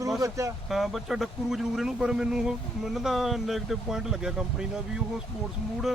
ਬਸ। ਬੱਚਾ? ਹਾਂ ਬੱਚਾ ਡੱਕਰੂ ਜ਼ਰੂਰ ਇਹਨੂੰ ਪਰ ਮੈਨੂੰ ਉਹ ਮੈਨੂੰ ਤਾਂ 네ਗੇਟਿਵ ਪੁਆਇੰਟ ਲੱਗਿਆ ਕੰਪਨੀ ਦਾ ਵੀ ਉਹ ਸਪੋਰਟਸ ਮੂਡ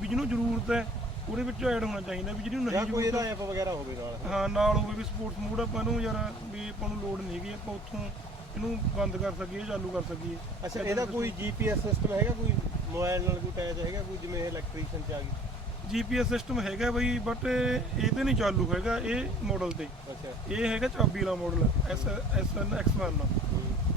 ਵੀ ਜਿਹਨੂੰ ਜ਼ਰੂਰਤ ਹੈ ਉਹਦੇ ਵਿੱਚ ਐਡ ਹੋਣਾ ਚਾਹੀਦਾ ਵੀ ਜਿਹਨੂੰ ਨਹੀਂ ਕੋਈ ਇਹਦਾ ਐਪ ਵਗੈਰਾ ਹੋਵੇ ਨਾਲ। ਹਾਂ ਨਾਲ ਹੋਵੇ ਵੀ ਸਪੋਰਟਸ ਮੂਡ ਆਪਾਂ ਨੂੰ ਯਾਰ ਵੀ ਆਪਾਂ ਨੂੰ ਲੋਡ ਨਹੀਂ ਹੈਗੀ ਆਪਾਂ ਉੱਥੋਂ ਇਹਨੂੰ ਬੰਦ ਕਰ ਸਕੀਏ ਚਾਲੂ ਕਰ ਸਕੀਏ। ਅੱਛਾ ਇਹਦਾ ਕੋਈ ਜੀਪੀਐਸ ਸਿਸਟਮ ਹੈਗਾ ਕੋਈ ਮੋਬਾਈਲ ਨਾਲ ਕੋਈ ਅਟੈਚ ਹੈਗਾ ਕੋਈ ਜਿਵੇਂ ਇਲੈਕਟ੍ਰੀਸ਼ੀਅਨ ਚ ਆ ਗਈ? ਜੀਪੀਐਸ ਸਿਸਟਮ ਹੈਗਾ ਬਈ ਬਟ ਇਹਦੇ ਨਹੀਂ ਚਾਲੂ ਹੈਗਾ ਇਹ ਮਾਡਲ ਤੇ। ਅੱਛਾ। ਇਹ ਹੈਗਾ ਚਾਬੀ ਵਾਲਾ model S S N X 1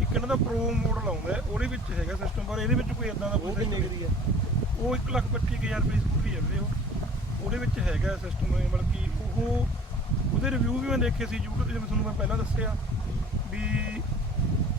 ਇੱਕ ਇਹਨਾਂ ਦਾ ਪ੍ਰੋ ਮਾਡਲ ਆਉਂਦਾ ਹੈ, ਉਹਦੇ ਵਿੱਚ ਹੈਗਾ ਸਿਸਟਮ ਪਰ ਇਹਦੇ ਵਿੱਚ ਕੋਈ ਇਦਾਂ ਦਾ ਉਹ ਕਿੰਨੇ ਕੁ ਦੀ ਹੈ। ਉਹ 125000 ਰੁਪਏ ਦੀ ਸਕੂਟਰੀ ਹੈ ਵੀਰੇ ਉਹ। ਉਹਦੇ ਵਿੱਚ ਹੈਗਾ ਸਿਸਟਮ ਮਤਲਬ ਕਿ ਉਹ ਉਹਦੇ ਰਿਵਿਊ ਵੀ ਮੈਂ ਦੇਖੇ ਸੀ YouTube ਤੇ ਜਿਵੇਂ ਤੁਹਾਨੂੰ ਮੈਂ ਪਹਿਲਾਂ ਦੱਸਿਆ ਵੀ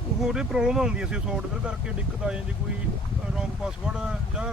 ਉਹ ਉਹਦੇ ਪ੍ਰੋਬਲਮ ਆਉਂਦੀਆਂ ਸੀ ਸੌਫਟਵੇਅਰ ਕਰਕੇ ਦਿੱਕਤ ਆ ਜਾਂਦੀ ਕੋਈ ਰੋਂਗ ਪਾਸਵਰਡ ਜਾਂ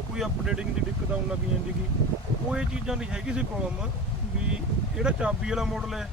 ਕੋਈ ਅਪਡੇਟਿੰਗ ਦੀ ਦਿੱਕਤ ਆਉਣ ਲੱਗ ਜਾਂਦੀ ਗੀ ਉਹ ਇਹ ਚੀਜ਼ਾਂ ਦੀ ਹੈਗੀ ਸੀ ਪ੍ਰੋਬਲਮ ਵੀ ਜਿਹੜਾ ਚਾਬੀ ਵਾਲਾ ਮਾਡਲ ਹੈ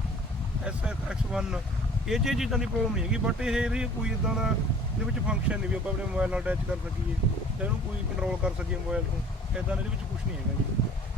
SX1 ਇਹ ਇਹ ਚੀਜ਼ਾਂ ਦੀ ਪ੍ਰੋਬਲਮ ਨਹੀਂ ਹੈਗੀ ਬਟ ਇਹ ਇਹਦੀ ਕੋਈ ਇਦਾਂ ਦਾ ਇਹਦੇ ਵਿੱਚ ਫੰਕਸ਼ਨ ਨਹੀਂ ਵੀ ਆਪਾਂ ਆਪਣੇ ਮੋਬਾਈਲ ਨਾਲ ਅਟੈਚ ਕਰ ਸਕੀਏ ਜਾਂ ਇਹਨੂੰ ਕੋਈ ਕੰਟਰੋਲ ਕਰ ਸਕੀਏ ਮੋਬਾਈਲ ਤੋਂ ਇਦਾਂ ਇਹਦੇ ਵਿੱਚ ਕੁਝ ਨਹੀਂ ਹੈਗਾ ਜੀ।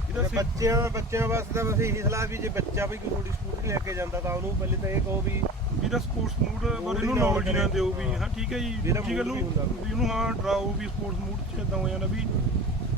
ਇਹਦਾ ਤੇ ਬੱਚਿਆਂ ਬੱਚਿਆਂ ਵਾਸਤੇ ਤਾਂ ਬਸ ਇਹੀ ਸਲਾਹ ਵੀ ਜੇ ਬੱਚਾ ਵੀ ਕੋਈ ਥੋੜੀ ਸਕੂਟਰੀ ਲੈ ਕੇ ਜਾਂਦਾ ਤਾਂ ਉਹਨੂੰ ਪਹਿਲੇ ਤਾਂ ਇਹ ਕਹੋ ਵੀ ਇਹਦਾ ਸਪੋਰਟਸ ਮੂਡ ਬਾਰੇ ਇਹਨੂੰ ਨੌਲੇਜ ਨਾ। ਦਿਓ ਵੀ ਹਾਂ। ਠੀਕ ਹੈ ਜੀ ਦੂਜੀ ਗੱਲ ਨੂੰ ਵੀ। ਉਹਨੂੰ ਹਾਂ ਡਰਾਓ ਵੀ ਸਪੋਰਟਸ ਮੂਡ 'ਚ ਇਦਾਂ ਹੋ ਜਾਣਾ ਵੀ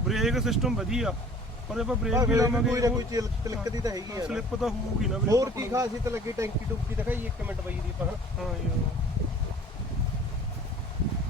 ਬ੍ਰੇਕ ਸਿਸਟਮ ਵਧੀਆ ਪਰ ਆਪਾਂ ਬ੍ਰੇਕ ਵੀ ਲਾਵਾਂਗੇ ਕੋਈ ਨਾ ਕੋਈ ਤਿਲ- ਤਿਲਕਦੀ ਤਾਂ ਹੈਗੀ ਆ। ਸਲਿੱਪ ਤਾਂ ਹੋਊਗੀ ਨਾ ਹੋਰ ਕੀ ਖਾਸੀਅਤ ਲੱਗੀ ਟੈਂਕੀ ਟੁੰਕੀ ਦਿਖਾਈ ਇੱਕ ਮਿੰਟ ਬਈ ਦੀ ਆਪਾਂ। ਹਾਂ ਯਾਰ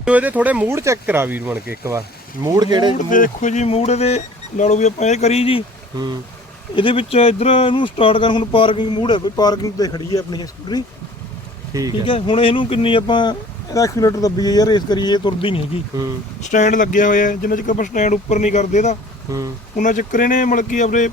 ਤੂੰ ਇਹਦੇ ਥੋੜੇ ਮੂਡ ਚੈੱਕ ਕਰਾ ਵੀਰ ਬਣ ਕੇ ਇੱਕ ਵਾਰ। ਮੂਡ ਕਿਹੜੇ ਦੇਖੋ ਜੀ ਮੂਡ ਇਹਦੇ ਲਾ ਲਓ ਵੀ ਆਪਾਂ ਇਹ ਕਰੀ ਜੀ। ਹੂੰ। ਇਹਦੇ ਵਿੱਚ ਇਧਰ ਇਹਨੂੰ ਸਟਾਰਟ ਕਰ ਹੁਣ ਪਾਰਕਿੰਗ ਮੂਡ ਹੈ ਕੋਈ ਪਾਰਕਿੰਗ ਤੇ ਖੜੀ ਹੈ ਆਪਣੀ ਸਕੂਟਰੀ ਠੀਕ ਹੈ। ਹੁਣ ਇਹਨੂੰ ਕਿੰਨੀ ਆਪਾਂ ਇਹਦਾ ਐਕਸੀਲੇਟਰ ਦੱਬੀਏ ਯਾਰ ਰੇਸ ਕਰੀਏ ਇਹ ਤੁਰਦੀ ਨਹੀਂ ਹੈਗੀ। ਹੂੰ। ਸਟੈਂਡ ਲੱਗਿਆ ਹੋਇਆ ਜਿੰਨਾ ਚਿਰ ਆਪਾਂ ਸਟੈਂਡ ਉੱਪਰ ਨਹੀਂ ਕਰਦੇ ਇਹਦਾ। ਹੂੰ। ਉਹਨਾਂ ਚੱਕਰ ਇਹਨੇ ਮਤਲਬ ਕਿ ਆਪਣੇ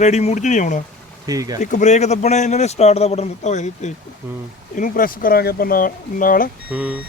ਰੈਡੀ ਮੂਡ 'ਚ ਨਹੀਂ ਆਉਣਾ। ਠੀਕ ਹੈ। ਇੱਕ ਬ੍ਰੇਕ ਦੱਬਣਾ ਇਹਨਾਂ ਨੇ ਸਟਾਰਟ ਦਾ ਬਟਨ ਦਿੱਤਾ ਹੋਇਆ ਇਹਦੇ ਉੱਤੇ। ਹੂੰ। ਇਹਨੂੰ ਪ੍ਰੈਸ ਕਰਾਂਗੇ ਆਪਾਂ ਨਾਲ ਨਾਲ। ਹੂੰ।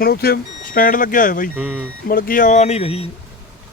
ਹੁਣ ਉੱਥੇ ਸਟੈਂਡ ਲੱਗਿਆ ਹੋਇਆ ਬਾਈ। ਹੂੰ। ਮਤਲਬ ਕਿ ਆ ਨਹੀਂ ਰਹੀ।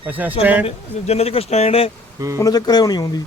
ਅੱਛਾ ਸਟੈਂਡ। ਜਿੰਨਾ ਚਿਰ ਸਟੈਂਡ ਹੈ। ਉਹਨਾਂ ਚੱਕਰ ਉਹ ਨਹੀਂ ਆਉਂਦੀ।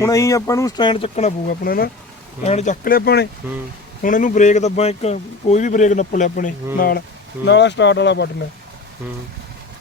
ਹੁਣ ਅਸੀਂ ਆਪਾਂ ਨੂੰ ਸਟੈਂਡ ਚੱਕਣਾ ਪਊਗਾ ਆਪਣਾ ਨਾ। ਸਟੈਂਡ ਚੱਕ ਲਿਆ ਆਪਾਂ ਨੇ। ਹੂੰ। ਹੁਣ ਇਹਨੂੰ ਬ੍ਰੇਕ ਦੱਬਾਂ ਇੱਕ ਕੋਈ ਵੀ ਬ੍ਰੇਕ ਨੱਪ ਲਿਆ ਆਪਣੇ ਨਾਲ। ਨਾਲ ਆ ਸਟਾਰਟ ਵਾਲਾ ਬਟਨ ਹੈ। ਹੂੰ।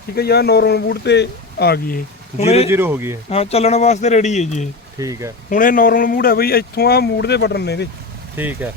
ਠੀਕ ਹੈ ਯਾਰ ਨਾਰਮਲ ਬੂਟ ਤੇ ਆ ਗਈ ਇਹ। ਹੁਣ ਜ਼ੀਰੋ ਇਹ ਜ਼ੀਰੋ ਹੋ ਗਈ ਹੈ। ਹਾਂ ਚੱਲਣ ਵਾਸਤੇ ਰੈਡੀ ਹੈ ਜੀ ਇਹ। ਠੀਕ ਹੈ। ਹੁਣ ਇਹ ਨਾਰਮਲ ਮੂਡ ਹੈ ਬਈ ਇੱਥੋਂ ਆ ਮੂਡ ਦੇ ਬਟਨ ਨੇ ਇਹਦੇ। ਠੀਕ ਹੈ।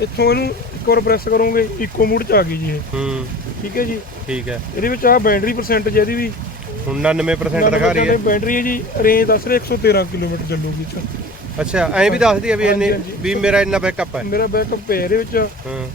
ਇੱਥੋਂ ਇਹਨੂੰ ਇੱਕ ਵਾਰ ਪ੍ਰੈਸ ਕਰੋਗੇ ਇਕੋ ਮੂਡ ਚ ਆ ਗਈ ਜੀ ਇਹ। ਹੂੰ। ਠੀਕ ਹੈ ਜੀ। ਠੀਕ ਹੈ। ਇਹਦੇ ਵਿੱਚ ਆ ਬੈਟਰੀ ਪਰਸੈਂਟ ਇਹਦੀ ਵੀ ਹੁਣ 99% ਦਿਖਾ ਰਹੀ ਹੈ। ਬੈਟਰੀ ਹੈ ਜੀ ਰੇਂਜ ਦੱਸ ਰਿਹਾ 113 ਕਿਲੋਮੀਟਰ ਚੱਲੂਗੀ ਚ ਅੱਛਾ ਐਂ ਵੀ ਦੱਸਦੀ ਆ ਵੀ ਇੰਨੇ। ਵੀ ਮੇਰਾ ਇੰਨਾ ਬੈਕਅਪ ਹੈ। ਮੇਰਾ ਬੈਕਅਪ ਪਿਆ ਇਹਦੇ ਵਿੱਚ। ਹਾਂ।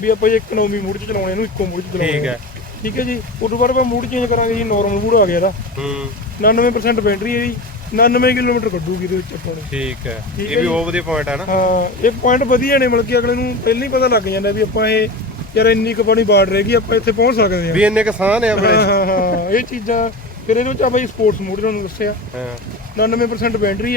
ਵੀ ਆਪਾਂ ਜੇ ਇਕਨੋਮੀ ਮੂਡ ਚ ਚਲਾਉਣੇ ਇਹਨੂੰ ਇੱਕੋ ਮੂਡ ਚ ਚਲਾਉਣੇ। ਠੀਕ ਹੈ। ਠੀਕ ਹੈ ਜੀ? ਉਦੋਂ ਬਾਅਦ ਆਪਾਂ ਮੂਡ ਚੇਂਜ ਕਰਾਂਗੇ ਜੀ ਨਾਰਮਲ ਮੂਡ ਆ ਗਿਆ ਇਹਦਾ। ਹੂੰ। 99% ਬੈਟਰੀ ਹੈ ਜੀ। 99 ਕਿਲੋਮੀਟਰ ਕੱਢੂਗੀ ਇਹਦੇ ਵਿੱਚ ਆਪਾਂ ਨੂੰ। ਠੀਕ ਹੈ। ਇਹ ਹੈ ਵੀ। ਉਹ ਵਧੀਆ ਪੁਆਇੰਟ ਹੈ ਨਾ। ਹਾਂ ਇਹ ਪੁਆਇੰਟ ਵਧੀਆ ਨੇ ਮਤਲਬ ਕਿ ਅਗਲੇ ਨੂੰ ਪਹਿਲਾਂ ਹੀ ਪਤਾ ਲੱਗ ਜਾਂਦਾ ਵੀ ਆਪਾਂ ਇਹ ਯਾਰ ਇੰਨੀ ਕੁ ਪਾਣੀ ਬਾੜ ਰਹੇਗੀ ਆਪਾਂ ਇੱਥੇ ਪਹੁੰਚ ਸਕਦੇ ਹਾਂ। ਵੀ ਇੰਨੇ ਕਿਸਾਨ ਆ ਆਪਣੇ। ਹਾਂ ਹਾਂ ਹਾਂ ਇਹ ਚੀਜ਼ਾਂ ਫਿਰ ਇਹਦੇ ਵਿੱਚ ਆ ਬਈ ਸਪੋਰਟਸ ਮੋਡ ਤੁਹਾਨੂੰ ਦੱਸਿਆ। ਹਾਂ। 99% ਬੈਟਰੀ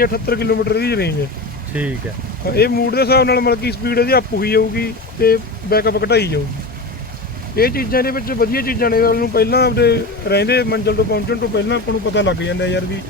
ਹੈ 78 ਕਿਲੋਮੀਟਰ ਦੀ ਰੇਂਜ ਹੈ। ਠੀਕ ਹੈ। ਹਾਂ, ਇਹ ਮੂਡ ਦੇ ਹਿਸਾਬ ਨਾਲ ਮਤਲਬ ਕਿ ਸਪੀਡ ਇਹਦੀ ਅਪ ਹੋਈ ਜਾਊਗੀ ਤੇ ਬੈਕਅਪ ਘਟਾਈ ਜਾਊਗੀ। ਇਹ ਚੀਜ਼ਾਂ ਦੇ ਵਿੱਚ ਵਧੀਆ ਚੀਜ਼ਾਂ ਨੇ ਨੂੰ ਪਹਿਲਾਂ ਆਪਦੇ ਰਹਿੰਦੇ ਮੰਜ਼ਲ ਤੋਂ ਪਹੁੰਚਣ ਤੋਂ ਪਹਿਲਾਂ ਆਪਾਂ ਨੂੰ ਪਤਾ ਲੱਗ ਜਾਂਦਾ ਯਾਰ ਵੀ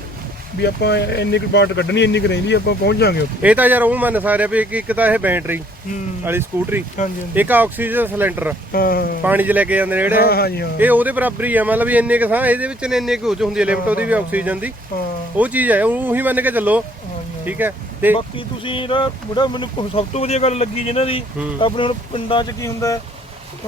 ਵੀ ਆਪਾਂ ਇੰਨੀ ਕੁ ਬਾਟ ਕੱਢਣੀ ਇੰਨੀ ਕੁ ਰਹਿੰਦੀ ਆਪਾਂ ਪਹੁੰਚ ਜਾਾਂਗੇ ਉੱਥੇ। ਇਹ ਤਾਂ ਯਾਰ ਉਹ ਮੰਨ ਸਕਦੇ ਆ ਵੀ ਇੱਕ ਇੱਕ ਤਾਂ ਇਹ ਬੈਟਰੀ ਹੂੰ। ਵਾਲੀ ਸਕੂਟਰੀ ਹਾਂਜੀ ਹਾਂਜੀ। ਇੱਕ ਆਕਸੀਜਨ ਸਿਲੰਡਰ ਹਾਂ। ਪਾਣੀ 'ਚ ਲੈ ਕੇ ਜਾਂਦੇ ਨੇ ਹਾਂ ਜਿਹੜੇ ਹਾਂਜੀ ਹਾਂ। ਇਹ ਉਹਦੇ ਬਰਾਬਰ ਹੀ ਆ ਮਤਲਬ ਵੀ ਇੰਨੇ ਕਿਸਾਨ ਇਹਦੇ ਵਿੱਚ ਨੇ ਇੰਨੇ ਕੁ ਚ ਹੁੰਦੀ ਹੈ ਲਿਮਟ ਉਹਦੀ ਵੀ ਆਕਸੀਜਨ ਦੀ। ਹਾਂ। ਉਹ ਚੀਜ਼ ਹੈ ਉਹ ਹੀ ਮੰਨ ਕੇ ਚੱਲੋ। ਹਾਂਜੀ ਠੀਕ ਹੈ ਤੇ ਬਾਕੀ ਤੁਸੀਂ ਇਹਦਾ ਬੜਾ ਮੈਨੂੰ ਕੋ- ਸਭ ਤੋਂ ਵਧੀਆ ਗੱਲ ਲੱਗੀ ਜਿਹਨਾਂ ਦੀ। ਆਪਣੇ ਹੁਣ ਪਿੰਡਾਂ 'ਚ ਕੀ ਹੁੰਦਾ ਹੈ,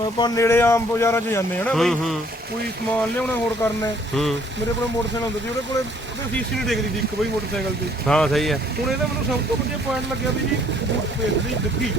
ਆਪਾਂ ਨੇੜੇ ਆਮ ਬਾਜ਼ਾਰਾਂ 'ਚ ਜਾਂਦੇ ਹਾਂ ਨਾ ਬਈ। ਹੂੰ ਕੋਈ ਸਮਾਨ ਲਿਆਉਣਾ ਹੋਰ ਕਰਨਾ ਹੈ। ਹੂੰ। ਮੇਰੇ ਕੋਲ ਮੋਟਰਸਾਈਕਲ ਹੁੰਦਾ ਸੀ ਉਹਦੇ ਕੋਲੇ ਉਹਦੇ ਸੀਸੀ ਨਹੀਂ ਦੇਖਦੀ ਸੀ ਇੱਕ ਬਈ ਮੋਟਰਸਾਈਕਲ ਦੀ। ਹਾਂ ਸਹੀ ਹੈ। ਹੁਣ ਇਹਦਾ ਮੈਨੂੰ ਸਭ ਤੋਂ ਵਧੀਆ ਪੁਆਇੰਟ ਲੱਗਿਆ ਵੀ ਜੀ ਬੂਟ ਸਪੇਸ ਦੀ ਡਿੱਗੀ।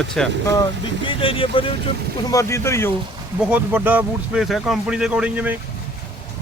ਅੱਛਾ। ਹਾਂ ਡਿੱਗੀ ਚਾਹੀਦੀ ਆਪਾਂ ਇਹਦੇ ਵਿੱਚ ਕੁਝ ਮਰਜ਼ੀ ਧਰੀ ਜਾਓ। ਬਹੁਤ ਵੱਡਾ ਬੂਟ ਸਪੇਸ ਹੈ ਕੰਪਨੀ ਦੇ ਅਕੋਰਡਿੰਗ ਜਿਵੇਂ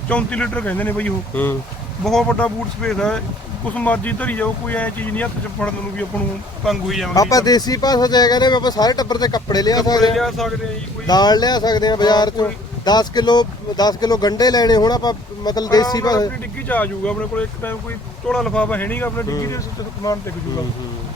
34 ਲੀਟਰ ਕਹਿੰਦੇ ਨੇ ਬਈ ਉਹ। ਹੂੰ। ਬਹੁਤ ਵੱਡਾ ਬੂਟ ਸਪੇਸ ਹੈ ਕੁਛ ਮਰਜ਼ੀ ਧਰੀ ਜਾਓ ਕੋਈ ਐ ਚੀਜ਼ ਨਹੀਂ ਹੱਥ 'ਚ ਫੜਨ ਨੂੰ ਵੀ ਆਪਾਂ ਨੂੰ ਤੰਗ ਹੋਈ ਜਾਵਾਂਗੇ। ਆਪਾਂ ਦੇਸੀ ਭਾਸ਼ਾ ਚ ਇਹ ਕਹਿੰਦੇ ਵੀ ਆਪਾਂ ਸਾਰੇ ਟੱਬਰ ਦੇ ਕੱਪੜੇ ਲਿਆ ਸਕਦੇ ਆ। ਲਿਆ ਸਕਦੇ ਆ ਜੀ ਕੋਈ ਦਾਲ ਲਿਆ ਸਕਦੇ ਆ ਬਾਜ਼ਾਰ ਚੋਂ। 10 ਕਿਲੋ 10 ਕਿਲੋ ਗੰਡੇ ਲੈਣੇ ਹੁਣ ਆਪਾਂ ਮਤਲਬ ਦੇਸੀ ਭਾਸ਼ਾ। ਆਪਣੀ ਡਿੱਗੀ ਚ ਆ ਜਾਊਗਾ ਆਪਣੇ ਕੋਲ ਇੱਕ ਟਾਈਮ ਕੋਈ ਝੋਲਾ ਲਫਾਫਾ ਹੈ ਨਹੀਂਗਾ ਆਪਣੇ ਡਿੱਗੀ ਦੇ ਸਮਾਨ ਟਿਕ ਜਾਊਗਾ।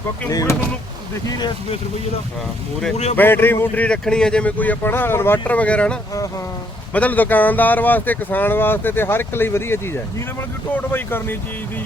ਬਾਕੀ ਮੂਰੇ ਤੁਹਾਨੂੰ ਦੇਖੀ ਲਿਆ ਸਪੇਸ ਰੁਪਈਏ ਦਾ ਮੂਰੇ ਮੂਹਰੇ ਆਪਾਂ ਬੈਟਰੀ ਬੂਟਰੀ ਰੱਖਣੀ ਹੈ ਜਿਵੇਂ ਕੋਈ ਆਪਾਂ ਨਾ ਇਨਵਰਟਰ ਵਗੈਰਾ ਨਾ। ਹਾਂ ਹਾਂ। ਮਤਲਬ ਦੁਕਾਨਦਾਰ ਵਾਸਤੇ ਕਿਸਾਨ ਵਾਸਤੇ ਤੇ ਹਰ ਇੱਕ ਲਈ ਵਧੀਆ ਚੀਜ਼ ਹੈ। ਜਿਹਨੇ ਮਤਲਬ ਕਿ ਢੋਟ ਭਾਈ ਕਰਨੀ ਚੀਜ਼ ਦੀ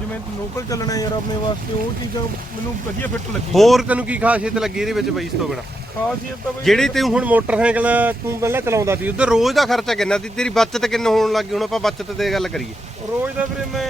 ਜਿਵੇਂ ਲੋਕਲ ਚੱਲਣਾ ਯਾਰ ਆਪਣੇ ਵਾਸਤੇ ਉਹ ਚੀਜ਼ਾਂ ਮੈਨੂੰ ਵਧੀਆ ਫਿੱਟ ਲੱਗੀ। ਹੋਰ ਤੈਨੂੰ ਕੀ ਖਾਸੀਅਤ ਲੱਗੀ ਇਹਦੇ ਵਿੱਚ ਬਈ ਇਸ ਤੋਂ ਬਿਨਾ? ਖਾਸੀਅਤ ਤਾਂ ਬਈ ਜਿਹੜੀ ਤੂੰ ਹੁਣ ਮੋਟਰਸਾਈਕਲ ਤੂੰ ਪਹਿਲਾਂ ਚਲਾਉਂਦਾ ਸੀ ਉਧਰ ਰੋਜ਼ ਦਾ ਖਰਚਾ ਕਿੰਨਾ ਸੀ? ਤੇਰੀ ਬਚਤ ਕਿੰਨਾ ਹੋਣ ਲੱਗੀ ਹੁਣ ਆਪਾਂ ਬਚਤ ਤੇ ਗੱਲ ਕਰੀਏ। ਰੋਜ਼ ਦਾ ਵੀਰੇ ਮੈਂ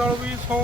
ਲਾ ਲਓ ਵੀ 100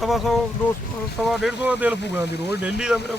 ਸਵਾ 100 ਦੋ ਸਵਾ 150 ਦਾ ਤੇਲ ਫੂਕਾਂ ਦੀ ਰੋਜ਼ ਡੇਲੀ ਦਾ ਮੇਰਾ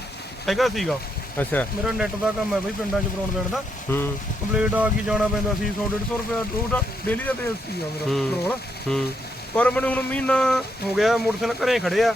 ਹੈਗਾ ਸੀਗਾ। ਅੱਛਾ। ਮੇਰਾ ਨੈਟ ਦਾ ਕੰਮ ਹੈ ਬਈ ਪਿੰਡਾਂ 'ਚ ਬਰੋਡਬੈਂਡ ਦਾ। ਹੂੰ। ਕੰਪਲੀਟ ਆ ਕੇ ਜਾਣਾ ਪੈਂਦਾ ਸੀ 100 150 ਰੁਪਏ ਰੋਜ਼ ਡੇਲੀ ਦਾ ਤੇਲ ਸੀਗਾ ਮੇਰਾ ਪੈਟਰੋਲ ਹੂੰ। ਪਰ ਮੈਨੂੰ ਹੁਣ ਮਹੀਨਾ ਹੋ ਗਿਆ ਮੋਟਰਸਾਈਕਲ ਘਰੇ ਖੜਿਆ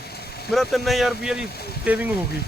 ਮੇਰਾ 3000 ਰੁਪਏ ਦੀ ਸੇਵਿੰਗ ਹੋ ਗਈ।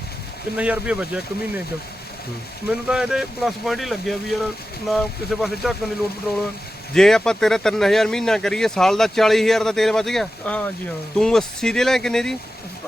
3000 ਰੁਪਏ ਬਚਿਆ ਇੱਕ ਮਹੀਨੇ 'ਚ। ਮੈਨੂੰ ਤਾਂ ਇਹਦੇ ਪਲੱਸ ਪੁਆਇੰਟ ਹੀ ਲੱਗਿਆ ਵੀ ਯਾਰ ਨਾ ਕਿਸੇ ਪਾਸੇ ਝਾਕਣ ਦੀ ਲੋੜ ਪੈਟਰੋਲ ਜੇ ਆਪਾਂ ਤੇਰਾ 3000 ਮਹੀਨਾ ਕਰੀਏ ਸਾਲ ਦਾ 40000 ਦਾ ਤੇਲ ਬਚ ਗਿਆ। ਹਾਂ ਜੀ ਹਾਂ। ਤੂੰ 80 ਦੇ ਲੈ ਕਿੰਨੇ ਦੀ?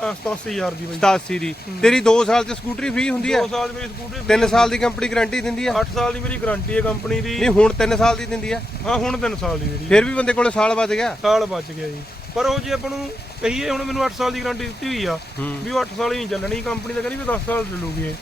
87000 ਦੀ ਬਈ। 87 ਦੀ। ਤੇਰੀ 2 ਸਾਲ ਚ ਸਕੂਟਰੀ ਫ੍ਰੀ ਹੁੰਦੀ ਹੈ 2 ਸਾਲ ਦੀ ਮੇਰੀ ਸਕੂਟਰੀ 3 ਸਾਲ ਦੀ ਕੰਪਨੀ ਗਾਰੰਟੀ ਦਿੰਦੀ ਆ? 8 ਸਾਲ ਦੀ ਮੇਰੀ ਗਾਰੰਟੀ ਹੈ ਕੰਪਨੀ ਦੀ। ਨਹੀਂ ਹੁਣ 3 ਸਾਲ ਦੀ ਦਿੰਦੀ ਆ? ਹਾਂ ਹੁਣ 3 ਸਾਲ ਦੀ ਮੇਰੀ। ਫਿਰ ਵੀ ਬੰਦੇ ਕੋਲੇ ਸਾਲ ਬਚ ਗਿਆ? ਸਾਲ ਬਚ ਗਿਆ ਜੀ। ਪਰ ਉਹ ਜੇ ਆਪਾਂ ਨੂੰ ਕਹੀਏ ਹੁਣ ਮੈਨੂੰ 8 ਸਾਲ ਦੀ ਗਾਰੰਟੀ ਦਿੱਤੀ ਹੋਈ ਆ ਵੀ ਉਹ 8 ਸਾਲ ਹੀ ਚੱਲਣੀ ਕੰਪਨੀ ਤਾਂ ਕਹਿੰਦੀ ਵੀ 10 ਸਾਲ ਚੱਲੂਗੀ।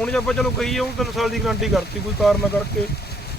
ਹੁਣ ਜੇ ਆਪਾਂ ਚਲੋ ਕਹੀਏ ਉਹ 3 ਸਾਲ ਦੀ ਗਾਰੰਟੀ ਕਰਤੀ ਕੋਈ ਕਾਰਨ ਕਰਕੇ।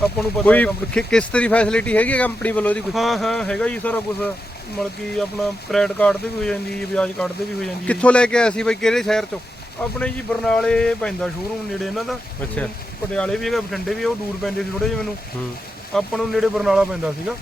ਆਪਾਂ ਨੂੰ ਪਤਾ ਕੋਈ ਕਿ- ਕਿਸ ਤਰ੍ਹਾਂ ਦੀ ਫੈਸਿਲਿਟੀ ਹੈਗੀ ਹੈ ਕੰਪਨੀ ਵੱਲੋਂ ਦੀ ਕੋਈ? ਹਾਂ ਹਾਂ ਹੈਗਾ ਜੀ ਸਾਰਾ ਕੁਝ ਮਤਲਬ ਕਿ ਆਪਣਾ ਕ੍ਰੈਡਿਟ ਕਾਰਡ ਤੇ ਵੀ ਹੋ ਜਾਂਦੀ ਹੈ ਵਿਆਜ ਕਾਰਡ ਤੇ ਵੀ ਹੋ ਜਾਂਦੀ ਹੈ। ਕਿੱਥੋਂ ਲੈ ਕੇ ਆਇਆ ਸੀ ਬਈ? ਕਿਹੜੇ ਸ਼ਹਿਰ ਚੋਂ? ਆਪਣੇ ਜੀ ਬਰਨਾਲੇ ਪੈਂਦਾ ਸ਼ੋਰੂਮ ਨੇੜੇ ਇਹਨਾਂ ਦਾ। ਅੱਛਾ। ਪਟਿਆਲੇ ਵੀ ਹੈਗਾ ਬਠਿੰਡੇ ਵੀ ਉਹ ਦੂਰ ਪੈਂਦੇ ਸੀ ਥੋੜੇ ਜਿਹੇ ਮੈਨੂੰ। ਹੂੰ। ਆਪਾਂ ਨੂੰ ਨੇੜੇ ਬਰਨਾਲਾ ਪੈਂਦਾ ਸੀਗਾ।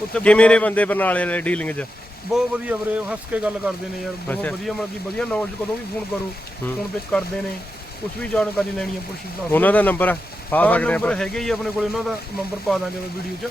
ਉੱਥੇ ਕਿਵੇਂ ਨੇ ਬੰਦੇ ਬਰਨਾਲੇ ਵਾਲੇ ਡੀਲਿੰਗ 'ਚ? ਬਹੁਤ ਵਧੀਆ ਵੀਰੇ ਹੱਸ ਕੇ ਗੱਲ ਕਰਦੇ ਨੇ ਯਾਰ ਬਹੁਤ ਵਧੀਆ ਮਤਲਬ ਕਿ ਵਧੀਆ ਨੌਲੇਜ ਕਦੋਂ ਵੀ ਫੋਨ ਕਰੋ। ਫੋਨ ਪਿਕ ਕਰਦੇ ਨੇ। ਕੁਝ ਵੀ ਜਾਣਕਾਰੀ ਲੈਣੀ ਹੈ ਪੁੱਛ ਦੱਸ ਉਹਨਾਂ ਦਾ ਨੰਬਰ ਆ ਪਾ ਸਕਦੇ ਨੰਬਰ ਹੈਗੇ ਹੀ ਆਪਣੇ ਕੋਲ ਉਹਨਾਂ ਦਾ ਨੰਬਰ ਪਾ ਦਾਂਗੇ ਵੀਡੀਓ 'ਚ।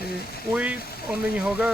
ਤੇ ਕੋਈ ਉਹ ਨਹੀਂ ਹੋਗਾ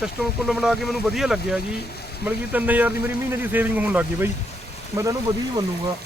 ਸਿਸਟਮ ਕੁੱਲ ਮਿਲਾ ਕੇ ਮੈਨੂੰ ਵਧੀਆ ਲੱਗਿਆ ਜੀ। ਮਤਲਬ ਕਿ 3000 ਦੀ ਮੇਰੀ ਮਹੀਨੇ ਦੀ ਸੇਵਿੰਗ ਹੋਣ ਲੱਗੀ ਬਈ। ਮੈਂ ਤਾਂ ਇਹਨੂੰ ਵਧੀਆ ਹੀ ਮੰਨੂਗਾ।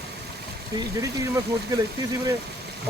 ਤੇ ਜਿਹੜੀ ਚੀਜ਼ ਮੈਂ ਸੋਚ ਕੇ ਲੈਤੀ ਸੀ ਵੀਰੇ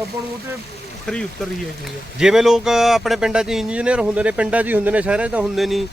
ਆਪਾਂ ਨੂੰ ਉਹ ਤੇ ਖਰੀ ਉਤਰ ਰਹੀ ਹੈ ਜੀ ਜਿਵੇਂ ਲੋਕ ਆਪਣੇ ਪਿੰਡਾਂ 'ਚ ਇੰਜੀਨੀਅਰ ਹੁੰਦੇ ਨੇ ਪਿੰਡਾਂ 'ਚ ਹੀ ਹੁੰਦੇ ਨੇ ਸ਼ਹਿਰਾਂ 'ਚ ਤਾਂ ਹੁੰਦੇ ਨਹੀਂ।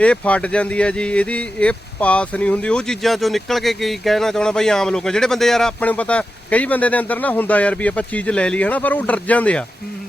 ਇਹ ਫਟ ਜਾਂਦੀ ਹੈ ਜੀ ਇਹਦੀ ਇਹ ਪਾਸ ਨਹੀਂ ਹੁੰਦੀ। ਉਹ ਚੀਜ਼ਾਂ 'ਚੋਂ ਨਿਕਲ ਕੇ ਕੀ ਕਹਿਣਾ ਚਾਹਣਾ ਬਈ ਆਮ ਲੋਕਾਂ ਜਿਹੜੇ ਬੰਦੇ ਯਾਰ ਆਪਣੇ ਨੂੰ ਪਤਾ ਕਈ ਬੰਦੇ ਦੇ ਅੰਦਰ ਨਾ ਹੁੰਦਾ ਯਾਰ ਵੀ ਆਪਾਂ ਚੀਜ਼ ਲੈ ਲਈ ਹਨਾ ਪਰ ਉਹ ਡਰ ਜਾਂਦੇ ਆ।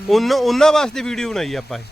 ਉਹਨਾਂ ਉਹਨਾਂ ਵਾਸਤੇ ਵੀਡੀਓ ਬਣਾਈ ਆਪਾਂ ਇਹ।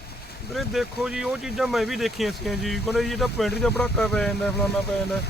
ਵੀਰੇ ਦੇਖੋ ਜੀ ਉਹ ਚੀਜ਼ਾਂ ਮੈਂ ਵੀ ਦੇਖੀਆਂ ਸੀਗੀਆਂ ਜੀ। ਕਹਿੰਦੇ ਜੀ ਤਾਂ ਬੈਟਰੀ ਦਾ ਪੜਾਕਾ ਪੈ ਜਾਂਦਾ ਫਲਾਨਾ ਪੈ ਜਾਂਦਾ।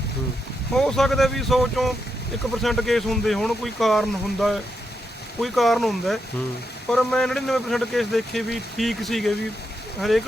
ਹੋ। ਸਕਦਾ ਵੀ 100 ਚੋਂ 1% ਕੇਸ ਹੁੰਦੇ ਹੁਣ ਕੋਈ ਕਾਰਨ ਹੁੰਦਾ। ਕੋਈ ਕਾਰਨ ਹੁੰਦਾ ਹੈ। ਪਰ ਮੈਂ 99% ਕੇਸ ਦੇਖੇ ਵੀ ਠੀਕ ਸੀਗੇ ਵੀ ਹਰੇਕ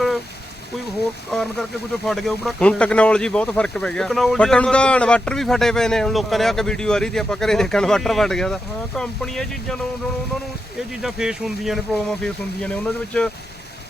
ਕੋਈ ਹੋਰ ਕਾਰਨ ਕਰਕੇ ਕੁਝ ਫਟ ਗਿਆ ਉਹ ਹੁਣ ਟੈਕਨੋਲੋਜੀ ਬਹੁਤ ਫ਼ਰਕ ਪੈ ਗਿਆ। Technology ਦਾ ਫਟਣ ਦਾ ਇਨਵਰਟਰ ਵੀ ਫਟੇ ਪਏ ਨੇ ਹੁਣ ਲੋਕਾਂ ਨੇ ਆ ਕੇ ਵੀਡੀਓ ਆ ਰਹੀ ਸੀ ਆਪਾਂ ਘਰੇ ਦੇਖਣ ਇਨਵਰਟਰ ਫਟ ਗਿਆ ਉਹਦਾ। ਹਾਂ ਕੰਪਨੀ ਇਹ ਚੀਜ਼ਾਂ ਨੂੰ ਉਹਨਾਂ ਨੂੰ- ਉਹਨਾਂ ਨੂੰ ਇਹ ਚੀਜ਼ਾਂ ਫੇਸ ਹੁੰਦੀਆਂ ਨੇ ਪ੍ਰੋਬਲਮਾਂ ਫੇਸ ਹੁੰਦੀਆਂ ਨੇ ਉਹਨਾਂ ਦੇ ਵਿੱਚ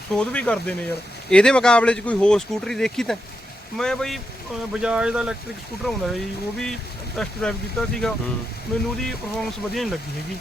ਸੋਧ ਵੀ ਕਰਦੇ ਨੇ ਯਾਰ। ਇਹਦੇ ਮੁਕਾਬਲੇ 'ਚ ਕੋਈ ਹੋਰ ਸਕੂਟਰੀ ਦੇਖੀ ਤਾਂ? ਮੈਂ ਬਈ ਅਹ ਬਜਾਜ ਦਾ ਇਲੈਕਟ੍ਰਿਕ ਸਕੂਟਰ ਆਉਂਦਾ ਜੀ ਉਹ ਵੀ ਟੈਸਟ ਡਰਾਈਵ ਕੀਤਾ ਸੀਗਾ। ਮੈਨੂੰ ਉਹਦੀ ਪਰਫਾਰਮੈਂਸ ਵਧੀਆ ਨਹੀਂ ਲੱਗੀ ਹੈਗੀ।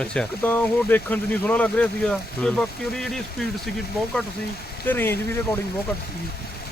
ਅੱਛਾ। ਇੱਕ ਤਾਂ ਉਹ ਦੇਖਣ 'ਚ ਨਹੀਂ ਸੋਹਣਾ ਲੱਗ ਰਿਹਾ ਸੀਗਾ ਤੇ ਬਾਕੀ ਉਹਦੀ ਜਿਹੜੀ ਸਪੀਡ ਸੀਗੀ ਬਹੁਤ ਘੱਟ ਸੀ ਤੇ ਰੇਂਜ ਵੀ ਦੇ ਅਕੋਰਡਿੰਗ ਬਹੁਤ ਘੱਟ ਸੀਗੀ।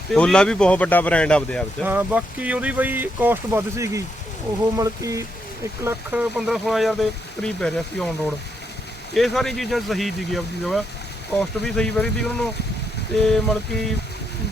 ਤੇ ਉਹਦੀ- ਓਲਾ ਵੀ ਬਹੁਤ ਵੱਡਾ ਬ੍ਰਾਂਡ ਆਪਦੇ ਆਪ 'ਚ। ਹਾਂ ਬਾਕੀ ਉਹਦੀ ਬਈ ਕਾਸਟ ਵੱਧ ਸੀਗੀ। ਉਹ ਮਤਲਬ ਕਿ 1 ਲੱਖ 15 16000 ਦੇ ਕਰੀਬ ਪੈ ਰਿਹਾ ਸੀ ਔਨ ਰੋਡ ਇਹ ਸਾਰੀ ਚੀਜ਼ਾਂ ਸਹੀ ਸੀਗੀ ਆਪਦੀ ਜਗ੍ਹਾ। ਕਾਸਟ ਵੀ ਸਹੀ ਵਰੀ ਸੀ ਉਹਨਾਂ। ਨੂੰ ਤੇ ਮਤਲਬ ਕਿ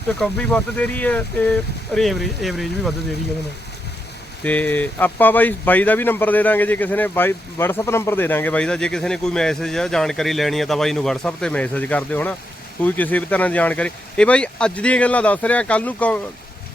ਪਿਕਅਪ ਵੀ ਵੱਧ ਦੇ ਰਹੀ ਹੈ ਤੇ ਐਵਰੇਜ ਐਵਰੇਜ ਵੀ ਵੱਧ ਦੇ ਰਹੀ ਹੈ ਉਹਨੂੰ ਤੇ ਆਪਾਂ ਬਾਈ ਬਾਈ ਦਾ ਵੀ ਨੰਬਰ ਦੇ ਦਾਂਗੇ ਜੇ ਕਿਸੇ ਨੇ, ਬਾਈ WhatsApp ਨੰਬਰ ਦੇ ਦਾਂਗੇ ਬਾਈ ਦਾ, ਜੇ ਕਿਸੇ ਨੇ ਕੋਈ ਮੈਸੇਜ ਜਾਂ ਜਾਣਕਾਰੀ ਲੈਣੀ ਹੈ ਤਾਂ ਬਾਈ ਨੂੰ WhatsApp ਤੇ ਮੈਸੇਜ ਕਰ ਦਿਓ, ਹਨਾ? ਕੋਈ ਕਿਸੇ ਵੀ ਤਰ੍ਹਾਂ ਦੀ ਜਾਣਕਾਰੀ। ਇਹ ਬਾਈ ਅੱਜ ਦੀਆਂ ਗੱਲਾਂ ਦੱਸ ਰਿਹਾ ਕੱਲ ਨੂੰ ਕੌ-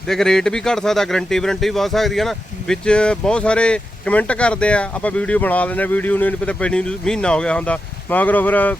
ਦੇਖ ਰੇਟ ਵੀ ਘਟ ਸਕਦਾ ਗਰੰਟੀ ਵਾਰੰਟੀ ਵੀ ਵਧ ਸਕਦੀ ਹੈ ਨਾ ਵਿੱਚ ਬਹੁਤ ਸਾਰੇ ਕਮੈਂਟ ਕਰਦੇ ਆ, ਆਪਾਂ ਵੀਡੀਓ ਬਣਾ ਲੈਂਦੇ ਆ ਵੀਡੀਓ ਨੂੰ ਨਹੀਂ ਪਤਾ ਪੈਣੀ, ਮਹੀਨਾ ਹੋ ਗਿਆ ਹੁੰਦਾ। ਮਗਰੋਂ ਫਿਰ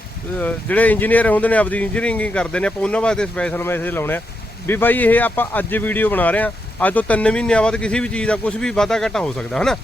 ਜਿਹੜੇ ਇੰਜੀਨੀਅਰ ਹੁੰਦੇ ਨੇ, ਆਪਦੀ ਇੰਜੀਨੀਅਰਿੰਗ ਕਰਦੇ ਨੇ, ਆਪਾਂ ਉਹਨਾਂ ਵਾਸਤੇ ਸਪੈਸ਼ਲ ਮੈਸੇਜ ਲਾਉਣੇ ਆ। ਵੀ ਬਾਈ ਇਹ ਆਪਾਂ ਅੱਜ ਵੀਡੀਓ ਬਣਾ ਰਹੇ ਆ ਅੱਜ ਤੋਂ 3 ਮਹੀਨਿਆਂ ਬਾਅਦ ਕਿਸੇ ਵੀ ਚੀਜ਼ ਦਾ ਕੁਝ ਵੀ ਵਾਧਾ ਘਟਾ ਹੋ ਸਕਦਾ ਹਨਾ?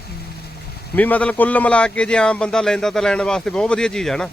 ਵੀ ਮਤਲਬ ਕੁੱਲ ਮਿਲਾ ਕੇ ਜੇ ਆਮ ਬੰਦਾ ਲੈਂਦਾ ਤਾਂ ਲੈਣ ਵਾਸਤੇ ਬਹੁਤ ਵਧੀਆ ਚੀਜ਼ ਹੈ ਨਾ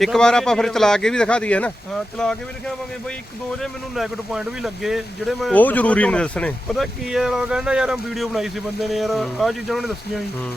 ਇੱਕ ਵਾਰ ਆਪਾਂ ਫਿਰ ਚਲਾ ਕੇ ਵੀ ਦਿਖਾ ਦਈਏ ਨਾ ਹਾਂ ਚਲਾ ਕੇ ਵੀ ਦਿਖਾਵਾਂਗੇ। ਬਈ ਇੱਕ ਦੋ ਜੇ ਮੈਨੂੰ ਨੈਗੇਟਿਵ ਪੁਆਇੰਟ ਵੀ ਲੱਗੇ ਜਿਹੜੇ ਮੈਂ ਉਹ ਜ਼ਰੂਰੀ ਨਹੀਂ ਦੱਸਣੇ। ਪਤਾ ਕੀ ਹੈ ਉਹ ਕਹਿੰਦਾ ਯਾਰ ਵੀਡੀਓ ਬਣਾਈ ਸੀ ਬੰਦੇ ਨੇ ਯਾਰ ਆਹ ਚੀਜ਼ਾਂ ਉਹਨੇ ਦੱਸੀਆਂ ਨਹੀਂ।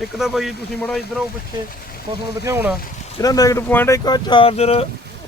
ਇੱਕ ਤਾਂ ਬਈ ਤੁਸੀਂ ਮੜਾ ਇਧਰ ਆਓ ਪਿੱਛੇ ਮੈਂ ਤੁਹਾਨੂੰ ਦਿਖਾਉਣਾ। ਇਹਦਾ 네ਗੇਟਿਵ ਪੁਆਇੰਟ ਇੱਕ ਆ ਚਾਰਜਰ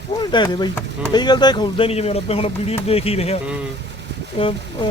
ਪੁਆਇੰਟ ਹੈ ਇਹਦੇ ਬਈ। ਕਈ ਗੱਲ ਤਾਂ ਇਹ ਖੁੱਲਦਾ ਨਹੀਂ ਜਿਵੇਂ ਹੁਣ ਆਪਾਂ ਹੁਣ ਵੀਡੀਓ ਦੇਖ ਹੀ ਰਹੇ ਆ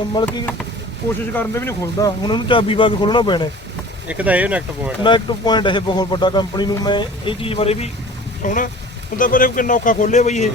ਮਤਲਬ ਕਿ ਕੋਸ਼ਿਸ਼ ਕਰਨ ਤੇ ਵੀ ਨਹੀਂ ਖੁੱਲਦਾ। ਹੁਣ ਉਹਨੂੰ ਚਾਬੀ ਪਾ ਕੇ ਖੋਲਣਾ ਪੈਣਾ। ਇੱਕ ਤਾਂ ਇਹ ਨੈਗੇਟਿਵ ਪੁਆਇੰਟ 네ਗੇਟਿਵ ਪੁਆਇੰਟ ਇਹ ਬਹੁਤ ਵੱਡਾ ਕੰਪਨੀ ਨੂੰ ਮੈਂ ਇਹ ਚੀਜ਼ ਬਾਰੇ ਵੀ ਹੁਣ ਹੁੰਦਾ ਪਰ ਇਹ ਕਿੰਨਾ ਔਖਾ ਖੋਲੇ ਬਈ ਇਹ।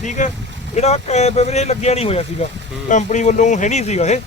ਠੀਕ ਹੈ ਜਿਹੜਾ ਕੈਪ ਹੈ ਵੀਰੇ ਲੱਗਿਆ ਨਹੀਂ ਹੋਇਆ ਸੀਗਾ। ਕੰਪਨੀ ਵੱਲੋਂ ਹੈ ਨਹੀਂ ਸੀਗਾ ਇਹ।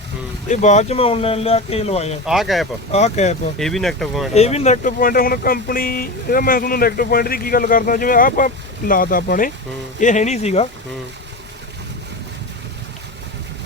ਇਹ ਬਾਅਦ ਚ ਮੈਂ ਆਨਲਾਈਨ ਲਿਆ ਕੇ ਲਵਾਇਆ। ਆਹ ਕੈਪ ਆਹ ਕੈਪ ਇਹ ਵੀ ਨੈਗੇਟਿਵ ਪੁਆਇੰਟ ਇਹ ਵੀ ਨੈਗੇਟਿਵ ਪੁਆਇੰਟ ਹੁਣ ਕੰਪਨੀ ਇਹਦਾ ਮੈਂ ਤੁਹਾਨੂੰ ਨੈਗੇਟਿਵ ਪੁਆਇੰਟ ਦੀ ਕੀ ਗੱਲ ਕਰਦਾ ਜਿਵੇਂ ਆਹ ਆਪਾਂ ਲਾਤਾ ਆਪਾਂ ਨੇ। ਹੂੰ। ਇਹ ਹੈ ਨਹੀਂ ਸੀਗਾ। ਹੂੰ।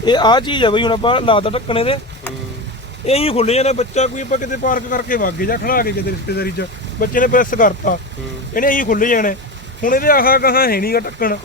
ਇਹ ਆਹ ਚੀਜ਼ ਹੈ ਬਈ ਹੁਣ ਆਪਾਂ ਲਾਤਾ ਢੱਕਣੇ ਦੇ। ਇਹ ਹੀ ਖੁੱਲੇ ਜਾਣਾ ਬੱਚਾ ਕੋਈ ਆਪਾਂ ਕਿਤੇ ਪਾਰਕ ਕਰਕੇ ਵਗ ਗਿਆ ਜਾਂ ਖੜਾ ਕੇ ਕਿਤੇ ਰਿਸ਼ਤੇਦਾਰੀ 'ਚ ਬੱਚੇ ਨੇ ਪ੍ਰੈਸ ਕਰਤਾ। ਇਹਨੇ ਇਹੀ ਖੁੱਲੇ ਜਾਣੇ। ਹੁਣ ਇਹਦੇ ਆਹ ਕਹਾਂ ਹੈ ਨਹੀਂਗਾ ਢੱਕਣ।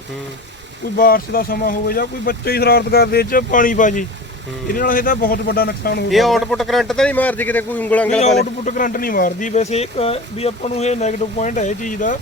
ਕੋਈ ਬਾਰਿਸ਼ ਦਾ ਸਮਾਂ ਹੋਵੇ ਜਾਂ ਕੋਈ ਬੱਚਾ ਹੀ ਸ਼ਰਾਰਤ ਕਰਦੇ 'ਚ ਪਾਣੀ ਬਾਜੀ ਇਹਦੇ ਨਾਲ ਇਹਦਾ ਬਹੁਤ ਵੱਡਾ ਨੁਕਸਾਨ ਹੋ ਇਹ ਆਊਟਪੁੱਟ ਕਰੰਟ ਤਾਂ ਨਹੀਂ ਮਾਰਦੀ ਕਿਤੇ ਕੋਈ ਉਂਗਲਾਂ ਇਹ ਵਾਲੇ। ਆਊਟਪੁੱਟ ਕਰੰਟ ਨਹੀਂ ਮਾਰਦੀ। ਵੈਸੇ ਇੱਕ ਵੀ ਆਪਾਂ ਨੂੰ ਇਹ 네ਗੇਟਿਵ ਪੁਆਇੰਟ ਹੈ ਇਹ ਚੀਜ਼ ਦਾ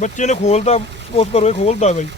ਬੱਚੇ ਨੇ ਖੋਲਤਾ ਸਪੋਜ਼ ਕਰੋ ਇਹ ਖੋਲਦਾ ਬਈ।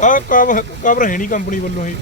ਆਹ ਕਵਰ ਕਵਰ ਹੈ ਨਹੀਂ ਕੰਪਨੀ ਵੱਲੋਂ ਇਹ।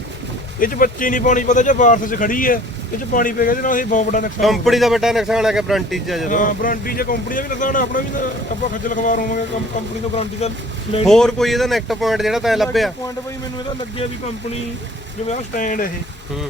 ਇਹ ਚ ਬੱਚੇ ਨਹੀਂ ਪਾਣੀ ਪਤਾ ਜੇ ਬਾਰਸ 'ਚ ਖੜੀ ਹੈ ਇਹ ਚ ਪਾਣੀ ਪੈ ਗਿਆ ਇਹਦੇ ਨਾਲ ਇਹ ਬਹੁਤ ਵੱਡਾ ਨੁਕਸਾਨ ਹੋਊਗਾ। ਕੰਪਨੀ ਦਾ ਵੱਡਾ ਨੁਕਸਾਨ ਹੈ ਕਿ ਵਾਰੰਟੀ ਚ ਆ ਜਦੋਂ। ਹਾਂ ਵਾਰੰਟੀ ਜੇ ਕੰਪਨੀ ਦਾ ਵੀ ਨੁਕਸਾਨ ਆ, ਆਪਣਾ ਵੀ ਆਪਾਂ ਖੱਜਲ ਖਵਾਰ ਹੋਵਾਂਗੇ ਕੰਪਨੀ ਤੋਂ ਵਾਰੰਟੀ ਦਾ ਲੈਣੀ ਹੋਰ ਕੋਈ ਇਹਦਾ ਨੈਗੇਟਿਵ ਪੁਆਇੰਟ ਜਿਹੜਾ ਤੈਂ ਲੱਭਿਆ? ਪੁਆਇੰਟ ਬਈ ਮੈਨੂੰ ਇਹਦਾ ਲੱਗਿਆ ਵੀ ਕੰਪਨੀ ਜਿਵੇਂ ਆ ਸਟੈਂਡ ਇਹ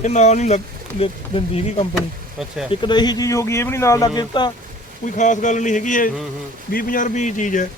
ਇਹ ਨਾਲ ਨਹੀਂ ਲੱਗ ਲੱਗ- ਦਿੰਦੀ ਹੈਗੀ ਕੰਪਨੀ। ਅੱਛਾ। ਇੱਕ ਤਾਂ ਇਹੀ ਚੀਜ਼ ਹੋ ਗਈ ਇਹ ਵੀ ਨਹੀਂ ਨਾਲ ਲੱਗ ਦਿੱਤਾ ਕੋਈ ਖਾਸ ਗੱਲ ਨਹੀਂ ਹੈਗੀ ਇਹ। ਹੂੰ ਹੂੰ। 20 50 ਰੁਪਏ ਦੀ ਚੀਜ਼ ਹੈ।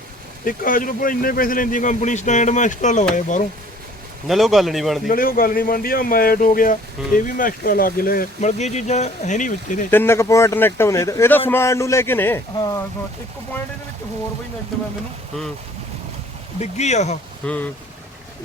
ਇੱਕ ਆ ਜਦੋਂ ਪਰ ਇੰਨੇ ਪੈਸੇ ਲੈਂਦੀ ਕੰਪਨੀ ਸਟੈਂਡ ਮੈਂ ਐਕਸਟਰਾ ਲਵਾਇਆ ਬਾਹਰੋਂ। ਨਾਲੇ ਉਹ ਗੱਲ ਨਹੀਂ ਬਣਦੀ। ਨਾਲੇ ਉਹ ਗੱਲ ਨਹੀਂ ਬਣਦੀ ਆ ਮੈਟ ਹੋ ਗਿਆ ਇਹ ਵੀ ਮੈਂ ਐਕਸਟਰਾ ਲਾ ਕੇ ਲਿਆ ਮਤਲਬ ਕਿ ਇਹ ਚੀਜ਼ਾਂ ਹੈ ਨਹੀਂ ਵਿੱਚ ਇਹਦੇ। ਤਿੰਨ ਕੁ ਪੁਆਇੰਟ ਨੈਗੇਟਿਵ ਨੇ। ਇਹਦੇ- ਸਮਾਨ ਨੂੰ ਲੈ ਕੇ ਨੇ। ਹਾਂ ਇੱਕ ਪੁਆਇੰਟ ਇਹਦੇ ਵਿੱਚ ਹੋਰ ਬਈ ਨੈਗੇਟਿਵ ਹੈ ਮੈਨੂੰ। ਹੂੰ। ਡਿੱਗੀ ਆ ਆਹ। ਹੂੰ।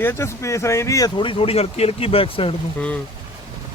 ਇਹ ਚ ਸਪੇਸ ਰਹਿੰਦੀ ਹੈ ਥੋੜੀ ਥੋੜੀ ਹਲਕੀ ਹਲਕੀ ਬੈਕ ਸਾਈਡ ਤੋਂ ਹੂੰ।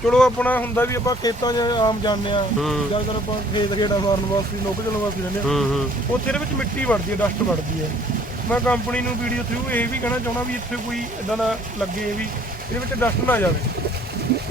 ਚਲੋ ਆਪਣਾ ਹੁੰਦਾ ਵੀ ਆਪਾਂ ਖੇਤਾਂ 'ਚ ਆਮ ਜਾਂਦੇ ਆ। ਜ਼ਿਆਦਾਤਰ ਆਪਾਂ ਖੇਤ ਖੇੜਾ ਮਾਰਨ ਵਾਸਤੇ ਨੌਕਰੀ ਚੱਲਣ ਵਾਸਤੇ ਰਹਿੰਦੇ ਆ। ਹੂੰ ਹੂੰ। ਉੱਥੇ ਦੇ ਵਿੱਚ ਮਿੱਟੀ ਵੜਦੀ ਹੈ ਡਸਟ ਵੜਦੀ ਹੈ ਮੈਂ ਕੰਪਨੀ ਨੂੰ ਵੀਡੀਓ ਥਰੂ ਇਹ ਵੀ ਕਹਿਣਾ ਚਾਹੁੰਦਾ ਵੀ ਇੱਥੇ ਕੋਈ ਇਦਾਂ ਦਾ ਲੱਗੇ ਵੀ ਇਹਦੇ ਵਿੱਚ ਡਸਟ ਨਾ ਜਾਵੇ।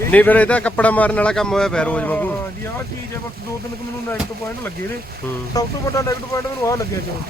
ਨਹੀਂ ਫਿਰ ਇਹਦਾ ਕੱਪੜਾ ਮਾਰਨ ਵਾਲਾ ਕੰਮ ਹੋਇਆ ਪਿਆ ਰੋਜ਼ ਵਾਂਗੂ। ਹਾਂ ਜੀ ਆਹ ਚੀਜ਼ ਹੈ ਬਸ ਦੋ ਤਿੰਨ ਕੁ ਮੈਨੂੰ ਨੈਗੇਟਿਵ ਪੁਆਇੰਟ ਲੱਗੇ ਨੇ। ਹੂੰ। ਸਭ ਤੋਂ ਵੱਡਾ ਨੈਗੇਟਿਵ ਪੁਆਇੰਟ ਮੈਨੂੰ ਆਹ ਲੱਗਿਆ ਜੋ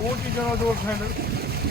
ਉਹ ਚੀਜ਼ਾਂ ਨਾਲ ਜੋ ਸਟੈਂਡ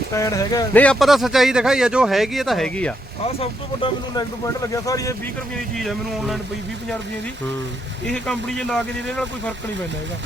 ਸਟੈਂਡ ਹੈਗਾ। ਨਹੀਂ ਆਪਾਂ ਤਾਂ ਸੱਚਾਈ ਦਿਖਾਈ ਆ ਜੋ ਹੈਗੀ ਇਹ ਤਾਂ ਹੈਗੀ ਆ। ਆਹ ਸਭ ਤੋਂ ਵੱਡਾ ਮੈਨੂੰ ਨੈਗੇਟਿਵ ਪੁਆਇੰਟ ਲੱਗਿਆ। ਸਾਰੀ ਇਹ 20 ਕੁ ਰੁਪਏ ਦੀ ਚੀਜ਼ ਹੈ ਮੈਨੂੰ ਆਨਲਾਈਨ ਪਈ 20 50 ਰੁਪਏ ਦੀ। ਹੂੰ। ਇਹ ਕੰਪਨੀ ਜੇ ਲਾ ਕੇ ਦੇ ਇਹਦੇ ਨਾਲ ਕੋਈ ਫ਼ਰਕ ਨਹੀਂ ਪੈਂਦਾ ਹੈਗਾ।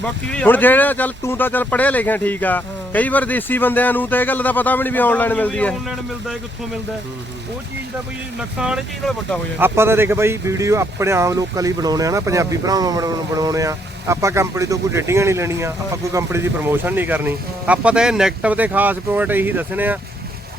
ਬਾਕੀ ਹੁਣ ਜਿਹੜਾ ਚੱਲ ਤੂੰ ਤਾਂ ਚੱਲ ਪੜਿਆ ਲਿਖਿਆ ਠੀਕ ਆ। ਕਈ ਵਾਰ ਦੇਸੀ ਬੰਦਿਆਂ ਨੂੰ ਤਾਂ ਇਹ ਗੱਲ ਦਾ ਪਤਾ ਵੀ ਨਹੀਂ ਵੀ ਆਨਲਾਈਨ ਮਿਲਦੀ ਹੈ। ਆਨਲਾਈਨ ਮਿਲਦਾ ਹੈ ਕਿੱਥੋਂ ਮਿਲਦਾ ਹੈ। ਉਹ ਚੀਜ਼ ਦਾ ਬਈ ਨੁਕਸਾਨ ਚੀਜ਼ ਨਾਲ ਵੱਡਾ ਹੋ ਜਾਂਦਾ। ਆਪਾਂ ਤਾਂ ਦੇਖ ਬਾਈ ਵੀਡੀਓ ਆਪਣੇ ਆਮ ਲੋਕਾਂ ਲਈ ਬਣਾਉਣੇ ਆ ਨਾ ਪੰਜਾਬੀ ਭਰਾਵਾਂ ਬਣਾਉਣ ਬਣਾਉਣੇ ਆ। ਆਪਾਂ ਕੰਪਨੀ ਤੋਂ ਕੋਈ ਡੇਟਿੰਗਾਂ ਨਹੀਂ ਲੈਣੀਆਂ ਆਪਾਂ ਕੋਈ ਕੰਪਨੀ ਦੀ ਪ੍ਰਮੋਸ਼ਨ ਨਹੀਂ ਕਰਨੀ। ਆਪਾਂ ਤਾਂ ਇਹ 네ਗੇਟਿਵ ਤੇ ਖਾਸ ਪੁਆਇੰਟ ਇਹੀ ਦੱਸਣੇ ਆ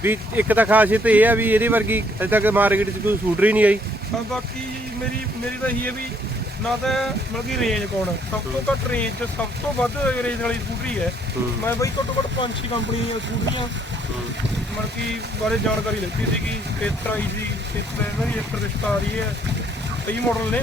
ਵੀ ਇੱਕ ਤਾਂ ਖਾਸੀਅਤ ਇਹ ਆ ਵੀ ਇਹਦੀ ਵਰਗੀ ਅਜੇ ਤੱਕ ਮਾਰਕੀਟ 'ਚ ਕੋਈ ਸੂਟਰ ਹੀ ਨਹੀਂ ਆਈ। ਬਾਕੀ ਮੇਰੀ ਮੇਰੀ ਤਾਂ ਇਹੀ ਹੈ ਵੀ ਨਾ ਤਾਂ ਮਤਲਬ ਕਿ ਰੇਂਜ ਕੋਣ ਸਭ ਤੋਂ ਘੱਟ ਰੇਂਜ ਚ ਸਭ ਤੋਂ ਵੱਧ ਰੇਂਜ ਵਾਲੀ ਸਕੂਟਰੀ ਹੈ। ਮੈਂ ਬਈ ਘੱਟੋ ਘੱਟ ਪੰਜ ਛੇ ਕੰਪਨੀ ਦੀਆਂ ਸਕੂਟਰੀਆਂ ਮਤਲਬ ਕਿ ਬਾਰੇ ਜਾਣਕਾਰੀ ਲੈਤੀ ਸੀਗੀ। ਇਸ ਤਰ੍ਹਾਂ ਈਜ਼ੀ ਇਸ ਤਰ੍ਹਾਂ ਇਹਨਾਂ ਦੀ ਇੱਕ ਰਿਸ਼ਤਾ ਆ ਰਹੀ ਹੈ। ਕਈ ਮਾਡਲ ਨੇ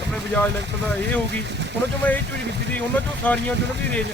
ਆਪਣੇ ਬਜਾਜ ਇਲੈਕਟਰ ਦਾ ਇਹ ਹੋਗੀ ਉਹਨਾਂ ਚੋਂ ਮੈਂ ਇਹ ਚੂਜ਼ ਕੀਤੀ ਸੀ ਉਹਨਾਂ ਚੋਂ ਸਾਰੀਆਂ ਚੋਂ ਦੀ ਰੇਂਜ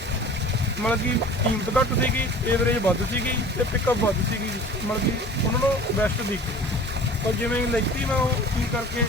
ਮਤਲਬ ਕਿ ਕੀਮਤ ਘੱਟ ਸੀਗੀ ਐਵਰੇਜ ਵੱਧ ਸੀਗੀ ਤੇ ਪਿਕਅਪ ਵੱਧ ਸੀਗੀ। ਮਤਲਬ ਕਿ ਉਹਨਾਂ ਨੂੰ ਬੈਸਟ ਦਿਖੀ ਪਰ ਜਿਵੇਂ ਲੈਤੀ ਮੈਂ ਉਹ ਕੀ ਕਰਕੇ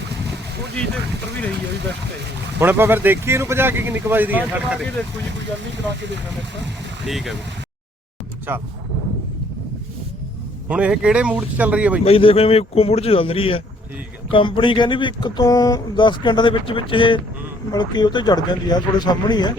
ਉਹ ਚੀਜ਼ ਦੇ ਉੱਤਰ ਵੀ ਰਹੀ ਹੈ ਵੀ ਬੈਸਟ ਹੈ ਇਹ ਹੁਣ ਆਪਾਂ ਫਿਰ ਦੇਖੀਏ ਇਹਨੂੰ ਭਜਾ ਕੇ ਕਿੰਨੀ ਕੁ ਵੱਜਦੀ ਹੈ ਹਾਂ, ਸੜਕ ਤੇ ਕੇ ਦੇਖੋ ਜੀ ਕੋਈ ਗੱਲ ਨਹੀਂ ਚਲਾ ਕੇ ਦੇਖਣਾ ਮੈਂ ਤਾਂ ਠੀਕ ਹੈ ਚੱਲ ਹੁਣ ਇਹ ਕਿਹੜੇ ਮੂਡ 'ਚ ਚੱਲ ਰਹੀ ਹੈ ਬਾਈ ਬਈ ਦੇਖੋ ਜਿਵੇਂ ਇੱਕੋ ਮੁੜ ਚ ਚੱਲ ਰਹੀ ਹੈ ਠੀਕ ਹੈ ਕੰਪਨੀ ਕਹਿੰਦੀ ਵੀ ਇੱਕ ਤੋਂ 10 ਘੰਟੇ ਦੇ ਵਿੱਚ ਵਿੱਚ ਇਹ ਮਤਲਬ ਕਿ ਉਹ ਤੇ ਚੜ ਜਾਂਦੀ ਆ ਤੁਹਾਡੇ ਸਾਹਮਣੇ ਹੀ ਹੈ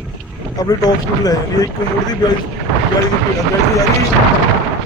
ਆਪਣੀ ਟੌਪ ਸਪੀਡ ਲੈ ਜਾਂਦੀ ਹੈ ਇੱਕ ਮੁੜ ਦੀ 42 42 ਦੀ ਸਪੀਡ ਆ ਜਾਂਦੀ ਆ ਰਹੀ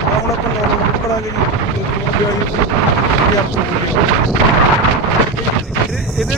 ਆ ਹੁਣ ਆਪਾਂ ਨਾਰਮਲ ਮੁੜ ਕਰਾਂਗੇ ਜੀ 42 ਦੀ ਸਪੀਡ ਆਪ ਇਹਦੇ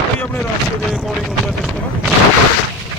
ਕੋਈ ਆਪਣੇ ਰਾਸਤੇ ਦੇ ਅਕੋਰਡਿੰਗ ਹੁੰਦਾ ਸਿਸਟਮ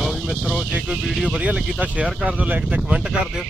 ਲਓ ਵੀ ਮਿੱਤਰੋ ਜੇ ਕੋਈ ਵੀਡੀਓ ਵਧੀਆ ਲੱਗੀ ਤਾਂ ਸ਼ੇਅਰ ਕਰ ਦਿਓ ਲਾਈਕ ਤੇ ਕਮੈਂਟ ਕਰ ਦਿਓ।